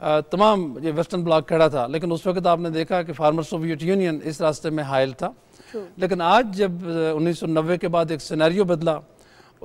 तमाम ये वेस्टर्न ब्लॉक खड़ा था। लेकिन उस वक्त आपने देखा कि फार्मर सोवियत यूनियन इस रास्ते में हायल था। लेकिन आज जब उन्नीस सौ नब्बे के बाद एक सिनेरियो बदला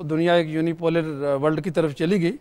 दुनिया एक यूनिपोलर वर्ल्ड की तरफ़ चली गई।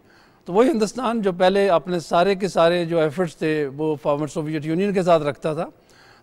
तो वही हिंदुस्तान जो पहले अपने सारे के सारे जो एफर्ट्स थे, वो फॉर्मर सोवियत यूनियन के साथ रखता था।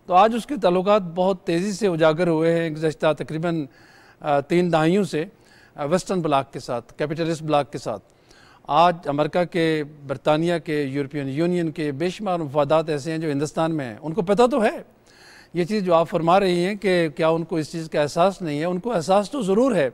तो आज उसके ताल्लुक बहुत तेज़ी से उजागर हुए हैं गुजशत तकरीबन तीन दहाइयों से वेस्टर्न ब्लाक के साथ कैपिटलिस्ट ब्लाक के साथ। आज अमेरिका के, बरतानिया के यूरोपियन यूनियन के बेशुमार मफादात ऐसे हैं जो हिंदुस्तान में हैं। उनको पता तो है। ये चीज़ जो आप फरमा रही हैं कि क्या उनको इस चीज़ का एहसास नहीं है, उनको एहसास तो ज़रूर है।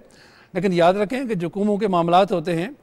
लेकिन याद रखें कि जो कुमों के मामला होते हैं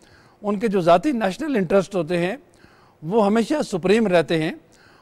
उनके जो ज़ाती नेशनल इंटरेस्ट होते हैं वो हमेशा सुप्रीम रहते हैं।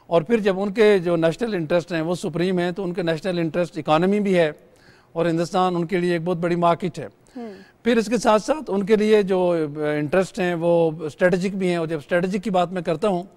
और फिर जब उनके जो नेशनल इंटरेस्ट हैं वो सुप्रीम हैं तो उनके नेशनल इंटरेस्ट इकानमी भी है और हिंदुस्तान उनके लिए एक बहुत बड़ी मार्केट है। हम्म। फिर इसके साथ साथ उनके लिए जो इंटरेस्ट हैं वो स्ट्रेटजिक भी हैं। और जब स्ट्रेटजिक की बात मैं करता हूँ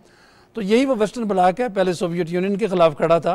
तो यही वो वेस्टर्न ब्लाक है पहले सोवियत यूनियन के ख़िलाफ़ खड़ा था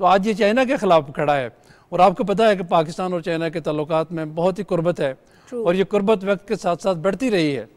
तो आज ये चाइना के ख़िलाफ़ खड़ा है। और आपको पता है कि पाकिस्तान और चाइना के तल्लक में बहुत ही कुर्बत है और ये कुर्बत वक्त के साथ साथ बढ़ती रही है।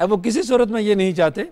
अब वो किसी सूरत में ये नहीं चाहते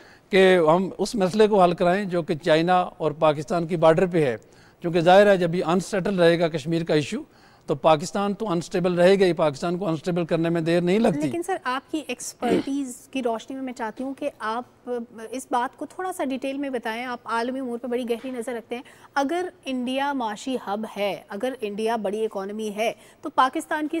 कि हम उस मसले को हल कराएँ जो कि चाइना और पाकिस्तान की बॉर्डर पे है क्योंकि ज़ाहिर है जब ये अनसेटल रहेगा कश्मीर का इशू तो पाकिस्तान तो अनस्टेबल रहेगा ही पाकिस्तान को अनस्टेबल करने में देर नहीं लगती। लेकिन सर, आपकी एक्सपर्टीज़ की रोशनी में मैं चाहती हूँ कि आप इस बात को थोड़ा सा डिटेल में बताएँ। आप आलमी उमूर पर बड़ी गहरी नज़र रखते हैं। अगर इंडिया माशी हब है, अगर इंडिया बड़ी इकोनॉमी है तो पाकिस्तान की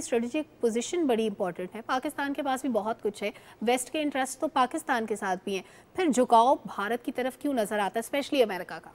स्ट्रेटजिक पोजिशन बड़ी इंपॉर्टेंट है। पाकिस्तान के पास भी बहुत कुछ है। वेस्ट के इंटरेस्ट तो पाकिस्तान के साथ भी हैं। फिर झुकाव भारत की तरफ़ क्यों नज़र आता है स्पेशली अमेरिका का?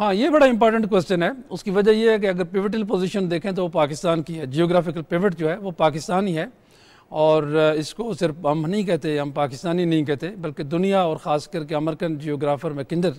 हाँ ये बड़ा इंपॉर्टेंट क्वेश्चन है। उसकी वजह यह है कि अगर पिवटल पोजीशन देखें तो वो पाकिस्तान की है। जियोग्राफिकल पिवट जो है वो पाकिस्तान ही। है और इसको सिर्फ़ हम नहीं कहते हम पाकिस्तानी नहीं कहते बल्कि दुनिया और ख़ास करके अमेरिकन जियोग्राफर मैकिंडर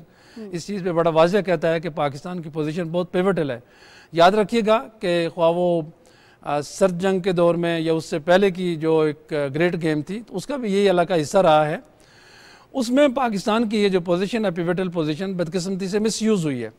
इस चीज़ पे बड़ा वाजह कहता है कि पाकिस्तान की पोजीशन बहुत पिवटल है। याद रखिएगा कि ख्वा वो सर्द जंग के दौर में या उससे पहले की जो एक ग्रेट गेम थी तो उसका भी यही इलाका हिस्सा रहा है। उसमें पाकिस्तान की ये जो पोजीशन है पिवटल पोजीशन बदकस्मती से मिस यूज़ हुई है।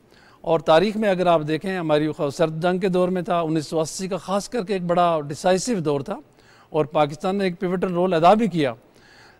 और तारीख में अगर आप देखें, हमारी सर्द जंग के दौर में था, उन्नीस सौ अस्सी का ख़ास करके एक बड़ा डिसाइसिव दौर था। और पाकिस्तान ने एक पिवटल रोल अदा भी किया।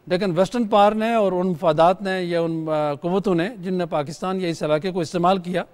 लेकिन वेस्टर्न पार ने और उन मफादात ने या उन कुतों ने, जिनने पाकिस्तान या इस इलाके को इस्तेमाल किया,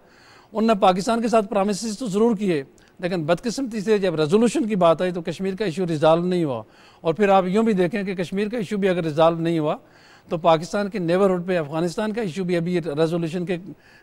उनने पाकिस्तान के साथ प्रामिस तो ज़रूर किए। लेकिन बदकस्मती से जब रेजोल्यूशन की बात आई तो कश्मीर का इशू रिजॉल्व नहीं हुआ। और फिर आप यूँ भी देखें कि कश्मीर का इशू भी अगर रिजॉल्व नहीं हुआ तो पाकिस्तान के नेबरहुड पे अफ़गानिस्तान का इशू भी अभी रेजोल्यूशन के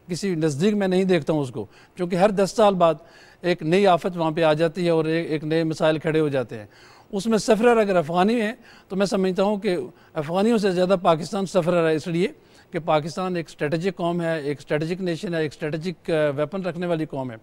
किसी नज़दीक में नहीं देखता हूँ उसको। क्योंकि हर दस साल बाद एक नई आफत वहाँ पर आ जाती है और एक, एक नए मिसाइल खड़े हो जाते हैं। उसमें सफ़र अगर अफ़गानी है तो मैं समझता हूँ कि अफ़गानियों से ज़्यादा पाकिस्तान सफ़र है इसलिए कि पाकिस्तान एक स्ट्रेटजिक कौम है एक स्ट्रेटजिक नेशन है एक स्ट्रेटजिक वेपन रखने वाली कौम है।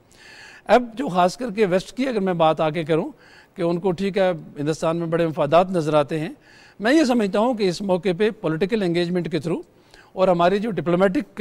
अब जो ख़ास करके वेस्ट की अगर मैं बात आके करूँ कि उनको ठीक है हिंदुस्तान में बड़े मफादात नज़र आते हैं मैं ये समझता हूँ कि इस मौके पे पॉलिटिकल एंगेजमेंट के थ्रू और हमारी जो डिप्लोमेटिक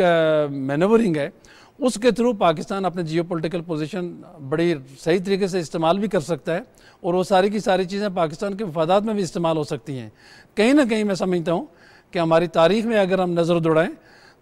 मैनवरिंग है, उसके थ्रू पाकिस्तान अपने जियो पोलिटिकल पोजिशन बड़ी सही तरीके से इस्तेमाल भी कर सकता है और वो सारी की सारी चीज़ें पाकिस्तान के मफादात में भी इस्तेमाल हो सकती हैं। कहीं ना कहीं मैं समझता हूँ कि हमारी तारीख में अगर हम नज़र दौड़ाएँ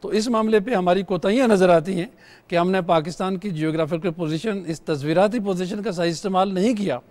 तो इस मामले पे हमारी कोताहियाँ नज़र आती हैं कि हमने पाकिस्तान की जियोग्राफिकल पोजीशन इस तस्वीराती पोजीशन का सही इस्तेमाल नहीं किया।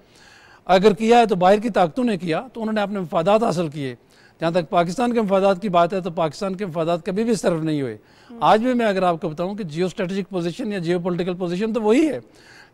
अगर किया है तो बाहर की ताकतों ने किया तो उन्होंने अपने मफादात हासिल किए। जहाँ तक पाकिस्तान के मफादात की बात है तो पाकिस्तान के मफादात कभी भी सर्व नहीं हुए। आज भी मैं अगर आपको बताऊँ कि जियो स्ट्रेटजिक पोजिशन या जियो पोलिटिकल पोजिशन तो वही है,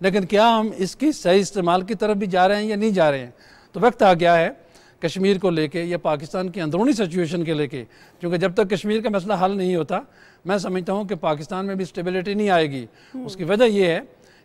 लेकिन क्या हम इसकी सही इस्तेमाल की तरफ़ भी जा रहे हैं या नहीं जा रहे हैं? तो वक्त आ गया है कश्मीर को लेके या पाकिस्तान की अंदरूनी सिचुएशन के लेके, क्योंकि जब तक कश्मीर का मसला हल नहीं होता, मैं समझता हूँ कि पाकिस्तान में भी स्टेबिलिटी नहीं आएगी। उसकी वजह यह है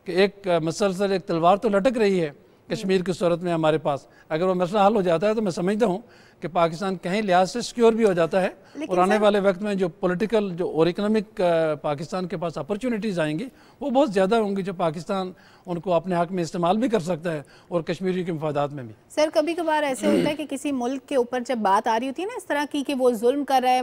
कि एक मसलसल एक तलवार तो लटक रही है कश्मीर की सूरत में हमारे पास। अगर वो मसला हल हो जाता है तो मैं समझता हूँ कि पाकिस्तान कहीं लिहाज से सिक्योर भी हो जाता है और आने वाले वक्त में जो पॉलिटिकल जो और इकोनॉमिक पाकिस्तान के पास अपॉर्चुनिटीज़ आएँगी वो बहुत ज़्यादा होंगी जो पाकिस्तान उनको अपने हक में इस्तेमाल भी कर सकता है और कश्मीरी के मफादात में भी। सर कभी कभार ऐसे होता है कि किसी मुल्क के ऊपर जब बात आ रही होती है ना इस तरह की कि वो जुल्म कर रहा है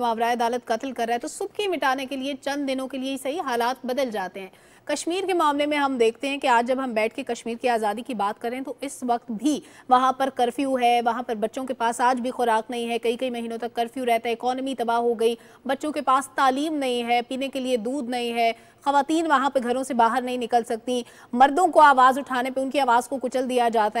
मावरा अदालत कत्ल कर रहा है तो सुबह मिटाने के लिए चंद दिनों के लिए सही हालात बदल जाते हैं। कश्मीर के मामले में हम देखते हैं कि आज जब हम बैठ के कश्मीर की आज़ादी की बात करें तो इस वक्त भी वहाँ पर कर्फ्यू है, वहाँ पर बच्चों के पास आज भी खुराक नहीं है। कई कई महीनों तक कर्फ्यू रहता है, इकोनॉमी तबाह हो गई, बच्चों के पास तालीम नहीं है, पीने के लिए दूध नहीं है खातन वहाँ पर घरों से बाहर नहीं निकल सकती, मर्दों को आवाज़ उठाने पर उनकी आवाज़ को कुचल दिया जाता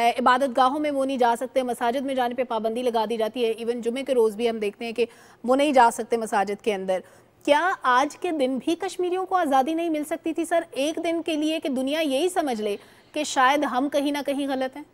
है इबादत गाहों में वो नहीं जा सकते, मसाजिद में जाने पर पाबंदी लगा दी जाती है, इवन जुमे के रोज़ भी हम देखते हैं कि वो नहीं जा सकते मसाजिद के अंदर। क्या आज के दिन भी कश्मीरियों को आज़ादी नहीं मिल सकती थी सर? एक दिन के लिए कि दुनिया यही समझ ले कि शायद हम कहीं ना कहीं गलत हैं।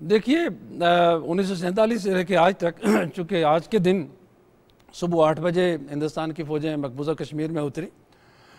देखिए उन्नीस से लेकर आज तक चूँकि आज के दिन सुबह आठ बजे हिंदुस्तान की फ़ौजें मकबूजा कश्मीर में उतरी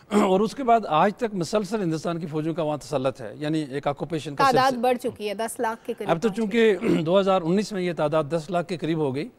और उसके बाद आज तक मुसलसल हिंदुस्तान की फौजों का वहाँ तसलत है यानी एक ऑक्यूपेशन का तादाद बढ़ चुकी है दस लाख के करीब अब तो चूँकि 2019 में ये तादाद दस लाख के करीब हो गई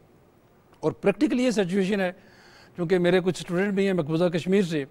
और प्रैक्टिकली ये सिचुएशन है क्योंकि मेरे कुछ स्टूडेंट भी हैं मकबूजा कश्मीर से।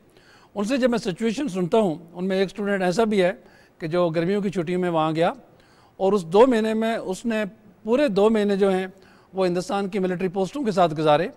उनसे जब मैं सिचुएशन सुनता हूँ, उनमें एक स्टूडेंट ऐसा भी है कि जो गर्मियों की छुट्टियों में वहाँ गया और उस दो महीने में उसने, पूरे दो महीने जो हैं, वो हिंदुस्तान की मिलिट्री पोस्टों के साथ गुजारे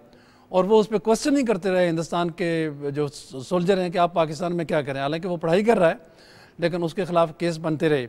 और वो उस पर क्वेश्चन नहीं करते रहे, हिंदुस्तान के जो सोल्जर हैं कि आप पाकिस्तान में क्या करें? हालाँकि वो पढ़ाई कर रहा है, लेकिन उसके ख़िलाफ़ केस बनते रहे।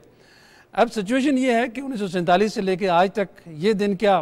अब सिचुएशन ये है कि उन्नीस सौ सैंतालीस से लेकर आज तक ये दिन क्या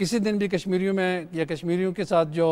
किसी दिन भी कश्मीरियों में या कश्मीरियों के साथ जो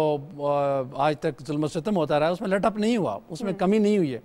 आज तक जुल्म सितम होता रहा है उसमें लटअप नहीं हुआ उसमें हम्म। कमी नहीं हुई है।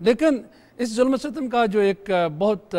लेकिन इस जुल्म सितम का जो एक बहुत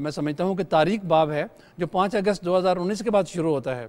मैं समझता हूँ कि तारीख बाब है जो पाँच अगस्त 2019 के बाद शुरू होता है।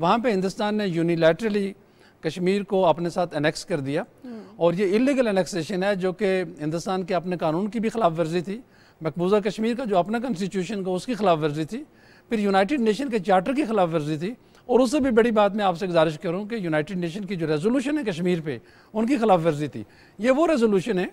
वहाँ पे हिंदुस्तान ने यूनिलैटरली कश्मीर को अपने साथ अनेक्स कर दिया। हम्म। और ये इलीगल अनेक्सेशन है जो कि हिंदुस्तान के अपने कानून की भी खिलाफ वर्जी थी। मकबूजा कश्मीर का जो अपना कॉन्स्टिट्यूशन का उसकी खिलाफ वर्जी थी। फिर यूनाइटेड नेशन के चार्टर की खिलाफ वर्जी थी। और उससे भी बड़ी बात मैं आपसे गुजारिश करूँ कि यूनाइटेड नेशन की जो रेजोल्यूशन है कश्मीर पर उनकी खिलाफ वर्जी थी। ये वो रेजोल्यूशन है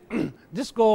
जिसको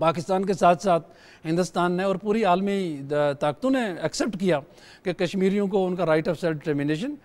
पाकिस्तान के साथ साथ हिंदुस्तान ने और पूरी आलमी ताकतों ने एक्सेप्ट किया कि कश्मीरियों को उनका राइट ऑफ़ सेल्फ डिटर्मिनेशन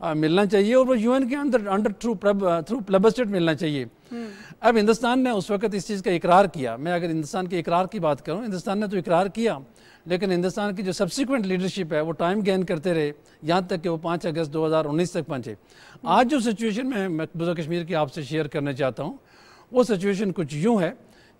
मिलना चाहिए और वो यूएन के अंदर अंडर थ्रू थ्रू प्लेबस्टेट मिलना चाहिए। हम्म। अब हिंदुस्तान ने उस वक्त इस चीज़ का इकरार किया। मैं अगर हिंदुस्तान के इकरार की बात करूँ हिंदुस्तान ने तो इकरार किया लेकिन हिंदुस्तान की जो सब्सिक्वेंट लीडरशिप है वो टाइम गेन करते रहे। यहाँ तक कि वो पाँच अगस्त 2019 तक पहुँचे। आज जो सिचुएशन मैं मकबूजा कश्मीर की आपसे शेयर करना चाहता हूँ वो सिचुएशन कुछ यूँ है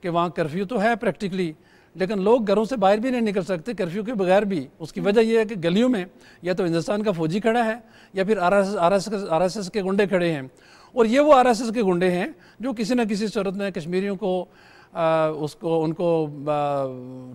कि वहाँ कर्फ्यू तो है प्रैक्टिकली लेकिन लोग घरों से बाहर भी नहीं निकल सकते कर्फ्यू के बगैर भी। उसकी वजह यह है कि गलियों में या तो हिंदुस्तान का फौजी खड़ा है या फिर आर एस के गुंडे खड़े हैं। और ये वो आर एस एस के गुंडे हैं जो किसी न किसी सूरत में कश्मीरियों को आ, उसको उनको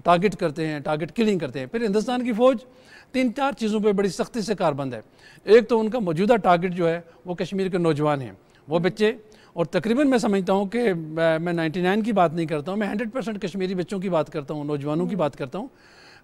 टारगेट करते हैं टारगेट किलिंग करते हैं। फिर हिंदुस्तान की फ़ौज तीन चार चीज़ों पे बड़ी सख्ती से कारबंद है। एक तो उनका मौजूदा टारगेट जो है वो कश्मीर के नौजवान हैं। वो बच्चे और तकरीबन मैं समझता हूँ कि मैं 99 की बात नहीं करता हूँ मैं 100 परसेंट कश्मीरी बच्चों की बात करता हूँ नौजवानों की बात करता हूँ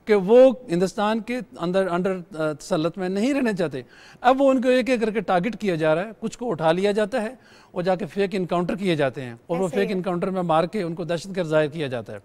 कि वो हिंदुस्तान के अंदर अंडर तसलत में नहीं रहना चाहते। अब वो उनको एक एक करके टारगेट किया जा रहा है कुछ को उठा लिया जाता है और जाके फेक इनकाउंटर किए जाते हैं और वो फेक इनकाउंटर में मार के उनको दहशत गर्द ज़ाहिर किया जाता है।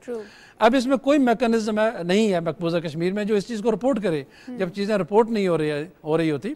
अब इसमें कोई मैकेनिज्म नहीं है मकबूजा कश्मीर में जो इस चीज़ को रिपोर्ट करे। हम्म। जब चीज़ें रिपोर्ट नहीं हो रही हो रही होती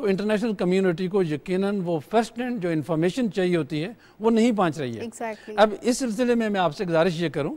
तो इंटरनेशनल कम्युनिटी को यकीनन वो फ़र्स्ट हैंड जो इन्फॉर्मेशन चाहिए होती है वो नहीं पहुँच रही है। Exactly. अब इस सिलसिले में मैं आपसे गुजारिश ये करूँ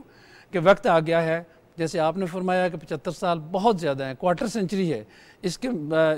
कि वक्त आ गया है जैसे आपने फरमाया कि पचहत्तर साल बहुत ज़्यादा है क्वार्टर सेंचुरी है। इसके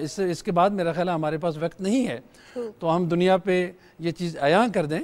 इस, इसके बाद मेरा ख्याल हमारे पास वक्त नहीं है। तो हम दुनिया पर ये चीज़ आया कर दें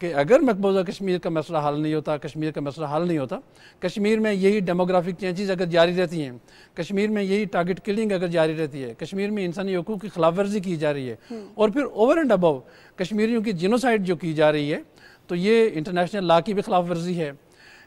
कि अगर मकबूजा कश्मीर का मसला हल नहीं होता कश्मीर का मसला हल नहीं होता कश्मीर में यही डेमोग्राफिक चेंजेस अगर जारी रहती हैं कश्मीर में यही टारगेट किलिंग अगर जारी रहती है कश्मीर में इंसानी हकूक़ की खिलाफ वर्जी की जा रही है हम्म। और फिर ओवर एंड अबव कश्मीरियों की जिनोसाइड जो की जा रही है तो ये इंटरनेशनल ला की भी खिलाफ वर्जी है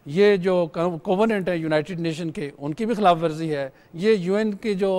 ये जो कोवनेंट है यूनाइटेड नेशन के उनकी भी खिलाफ वर्जी है। ये यूएन के जो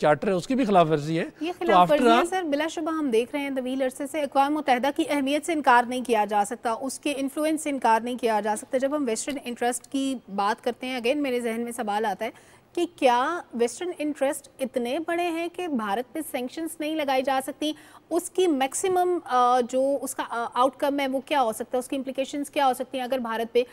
चार्टर है उसकी भी खिलाफ वर्जी है। ये तो खिलाफ तो वर्जी है सर बिलाशुबा हम देख रहे हैं तवील अरसे से अकवा मुतहदा की अहमियत से इनकार नहीं किया जा सकता। उसके इन्फ्लुएंस से इनकार नहीं किया जा सकता। जब हम वेस्टर्न इंटरेस्ट की बात करते हैं अगेन मेरे जहन में सवाल आता है कि क्या वेस्टर्न इंटरेस्ट इतने बड़े हैं कि भारत पे सैंक्शंस नहीं लगाई जा सकती? उसकी मैक्सिमम जो उसका आउटकम है, वो क्या हो सकता है? उसकी इम्प्लीकेशंस क्या हो सकती हैं? अगर भारत पे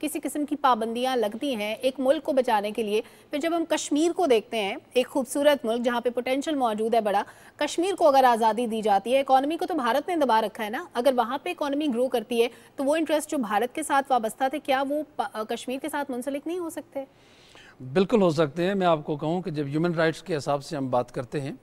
किसी किस्म की पाबंदियाँ लगती हैं एक मुल्क को बचाने के लिए, फिर जब हम कश्मीर को देखते हैं, एक खूबसूरत मुल्क जहाँ पे पोटेंशियल मौजूद है बड़ा, कश्मीर को अगर आज़ादी दी जाती है इकॉनमी को तो भारत ने दबा रखा है ना? अगर वहाँ पर इकॉनमी ग्रो करती है तो वो इंटरेस्ट जो भारत के साथ वाबस्ता थे, क्या वो कश्मीर के साथ मुंसलिक नहीं हो सकते? बिल्कुल हो सकते हैं। मैं आपको कहूँ कि जब ह्यूमन राइट्स के हिसाब से हम बात करते हैं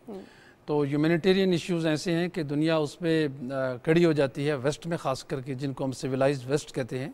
तो ह्यूमैनिटेरियन इश्यूज़ ऐसे हैं कि दुनिया उस पर खड़ी हो जाती है वेस्ट में ख़ास करके जिनको हम सिविलाइज वेस्ट कहते हैं।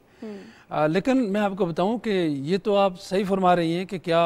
आ, लेकिन मैं आपको बताऊँ कि ये तो आप सही फरमा रही हैं कि क्या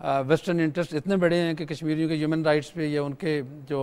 वेस्टर्न इंटरेस्ट इतने बड़े हैं कि कश्मीरियों के ह्यूमन राइट्स पे या उनके जो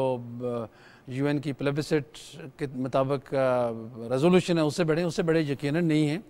यूएन की प्लेबिसिट के मुताबिक रेजोल्यूशन है उससे बड़े उससे बड़े यकीन नहीं हैं।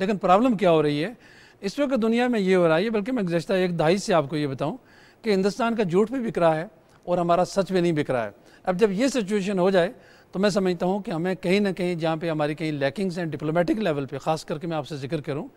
लेकिन प्रॉब्लम क्या हो रही है इस वक्त दुनिया में ये हो रहा है बल्कि मैं गुजशत एक दहाई से आपको ये बताऊँ कि हिंदुस्तान का झूठ भी बिक रहा है और हमारा सच भी नहीं बिक रहा है। अब जब ये सिचुएशन हो जाए तो मैं समझता हूँ कि हमें कहीं ना कहीं जहाँ पे हमारी कहीं लैकिंग्स हैं डिप्लोमेटिक लेवल पे, ख़ास करके मैं आपसे ज़िक्र करूँ,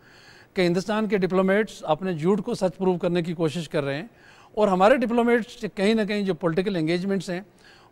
कि हिंदुस्तान के डिप्लोमेट्स अपने झूठ को सच प्रूव करने की कोशिश कर रहे हैं और हमारे डिप्लोमेट्स कहीं ना कहीं जो पोलिटिकल एंगेजमेंट्स हैं,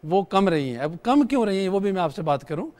वो कम रही हैं। अब कम क्यों रही हैं, वो भी मैं आपसे बात करूँ।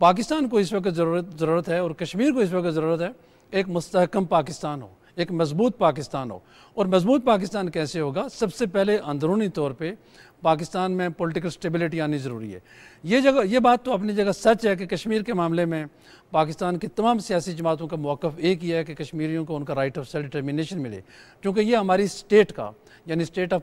पाकिस्तान को इस वक्त ज़रूरत ज़रूरत है और कश्मीर को इस वक्त ज़रूरत है एक मस्तकम पाकिस्तान हो, एक मज़बूत पाकिस्तान हो। और मज़बूत पाकिस्तान कैसे होगा? सबसे पहले अंदरूनी तौर पे पाकिस्तान में पॉलिटिकल स्टेबिलिटी आनी ज़रूरी है। ये जगह, ये बात तो अपनी जगह सच है कि कश्मीर के मामले में पाकिस्तान की तमाम सियासी जमातों का मौक़ एक ही है कि कश्मीरियों को उनका राइट ऑफ़ सेल्फ डिटर्मिनेशन मिले, क्योंकि ये हमारी स्टेट का, यानी स्टेट ऑफ़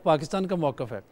पाकिस्तान का मौक़ है।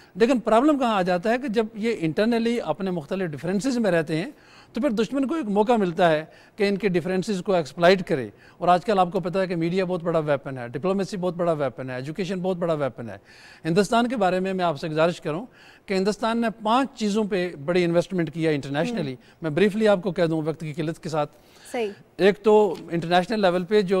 लेकिन प्रॉब्लम कहाँ आ जाता है कि जब ये इंटरनली अपने मुख्तलिफ़ डिफरेंसेस में रहते हैं तो फिर दुश्मन को एक मौका मिलता है कि इनके डिफरेंसेस को एक्सप्लाइट करे। और आजकल आपको पता है कि मीडिया बहुत बड़ा वेपन है डिप्लोमेसी बहुत बड़ा वेपन है एजुकेशन बहुत बड़ा वेपन है। हिंदुस्तान के बारे में मैं आपसे गुजारिश करूँ कि हिंदुस्तान ने पाँच चीज़ों पर बड़ी इन्वेस्टमेंट किया इंटरनेशनली हम्म। मैं ब्रीफली आपको कह दूँ वक्त की किल्लत के साथ। सही। एक तो इंटरनेशनल लेवल पे जो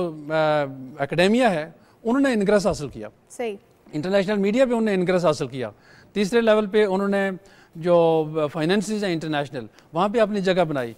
एकेडेमिया है उन्होंने इनग्रेस हासिल किया। सही। इंटरनेशनल मीडिया पे उन्होंने इनग्रेस हासिल किया। तीसरे लेवल पे उन्होंने जो फाइनेंस हैं इंटरनेशनल वहाँ पे अपनी जगह बनाई।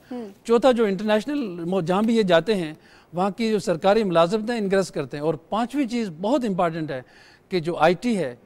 चौथा जो इंटरनेशनल जहाँ भी ये जाते हैं वहाँ की जो सरकारी मुलाजमतें इनग्रेस करते हैं। और पाँचवीं चीज़ बहुत इंपॉर्टेंट है कि जो आईटी है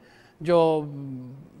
जो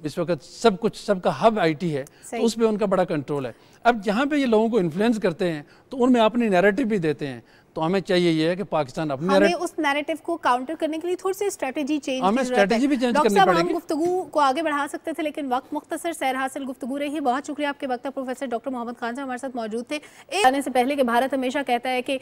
इस वक्त सब कुछ सबका हब आईटी है तो उस पर उनका बड़ा कंट्रोल है। अब जहाँ पे ये लोगों को इन्फ्लुएंस करते हैं तो उनमें अपनी नैरेटिव भी देते हैं। तो हमें चाहिए ये है कि पाकिस्तान अपने हमें उस नैरेटिव को काउंटर करने के लिए थोड़ी सी स्ट्रेटेजी चेंज हमें स्ट्रेटेजी भी चेंज करनी पड़ेगी हम गुफ्तगू को आगे बढ़ा सकते थे लेकिन वक्त मुख्तसर सैर हासिल गुफ्तगू रही। बहुत शुक्रिया आपके वक्त प्रोफेसर डॉक्टर मोहम्मद खान साहब हमारे साथ मौजूद थे। आने से पहले कि भारत हमेशा कहता है कि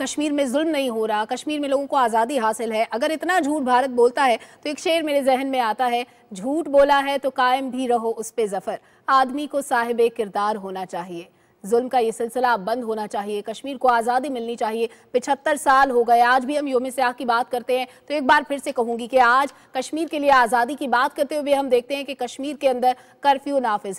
कश्मीर में जुल्म नहीं हो रहा कश्मीर में लोगों को आज़ादी हासिल है। अगर इतना झूठ भारत बोलता है तो एक शेर मेरे जहन में आता है झूठ बोला है तो कायम भी रहो उस पर ज़फ़र। आदमी को साहिब किरदार होना चाहिए। जुल्म का ये सिलसिला बंद होना चाहिए। कश्मीर को आज़ादी मिलनी चाहिए। पिछहत्तर साल हो गए, आज भी हम योम सयाह की बात करते हैं। तो एक बार फिर से कहूँगी कि आज कश्मीर के लिए आज़ादी की बात करते हुए हम देखते हैं कि कश्मीर के अंदर कर्फ्यू नाफिज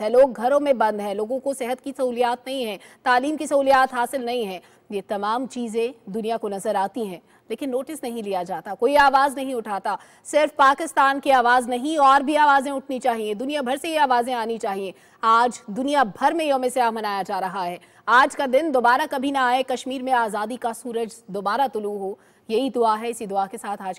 है। लोग घरों में बंद हैं, लोगों को सेहत की सहूलियात नहीं है, तालीम की सहूलियात हासिल नहीं है। ये तमाम चीज़ें दुनिया को नज़र आती हैं। लेकिन नोटिस नहीं लिया जाता, कोई आवाज़ नहीं उठाता। सिर्फ़ पाकिस्तान की आवाज़ नहीं, और भी आवाज़ें उठनी चाहिए। दुनिया भर से ये आवाज़ें आनी चाहिए। आज दुनिया भर में योम स्याह मनाया जा रहा है। आज का दिन दोबारा कभी ना आए, कश्मीर में आज़ादी का सूरज दोबारा तुलू हो। यही दुआ है, इसी दुआ के साथ आज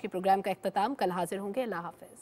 के प्रोग्राम का अख्ताम कल हाजिर होंगे। अल्लाह हाफिज़।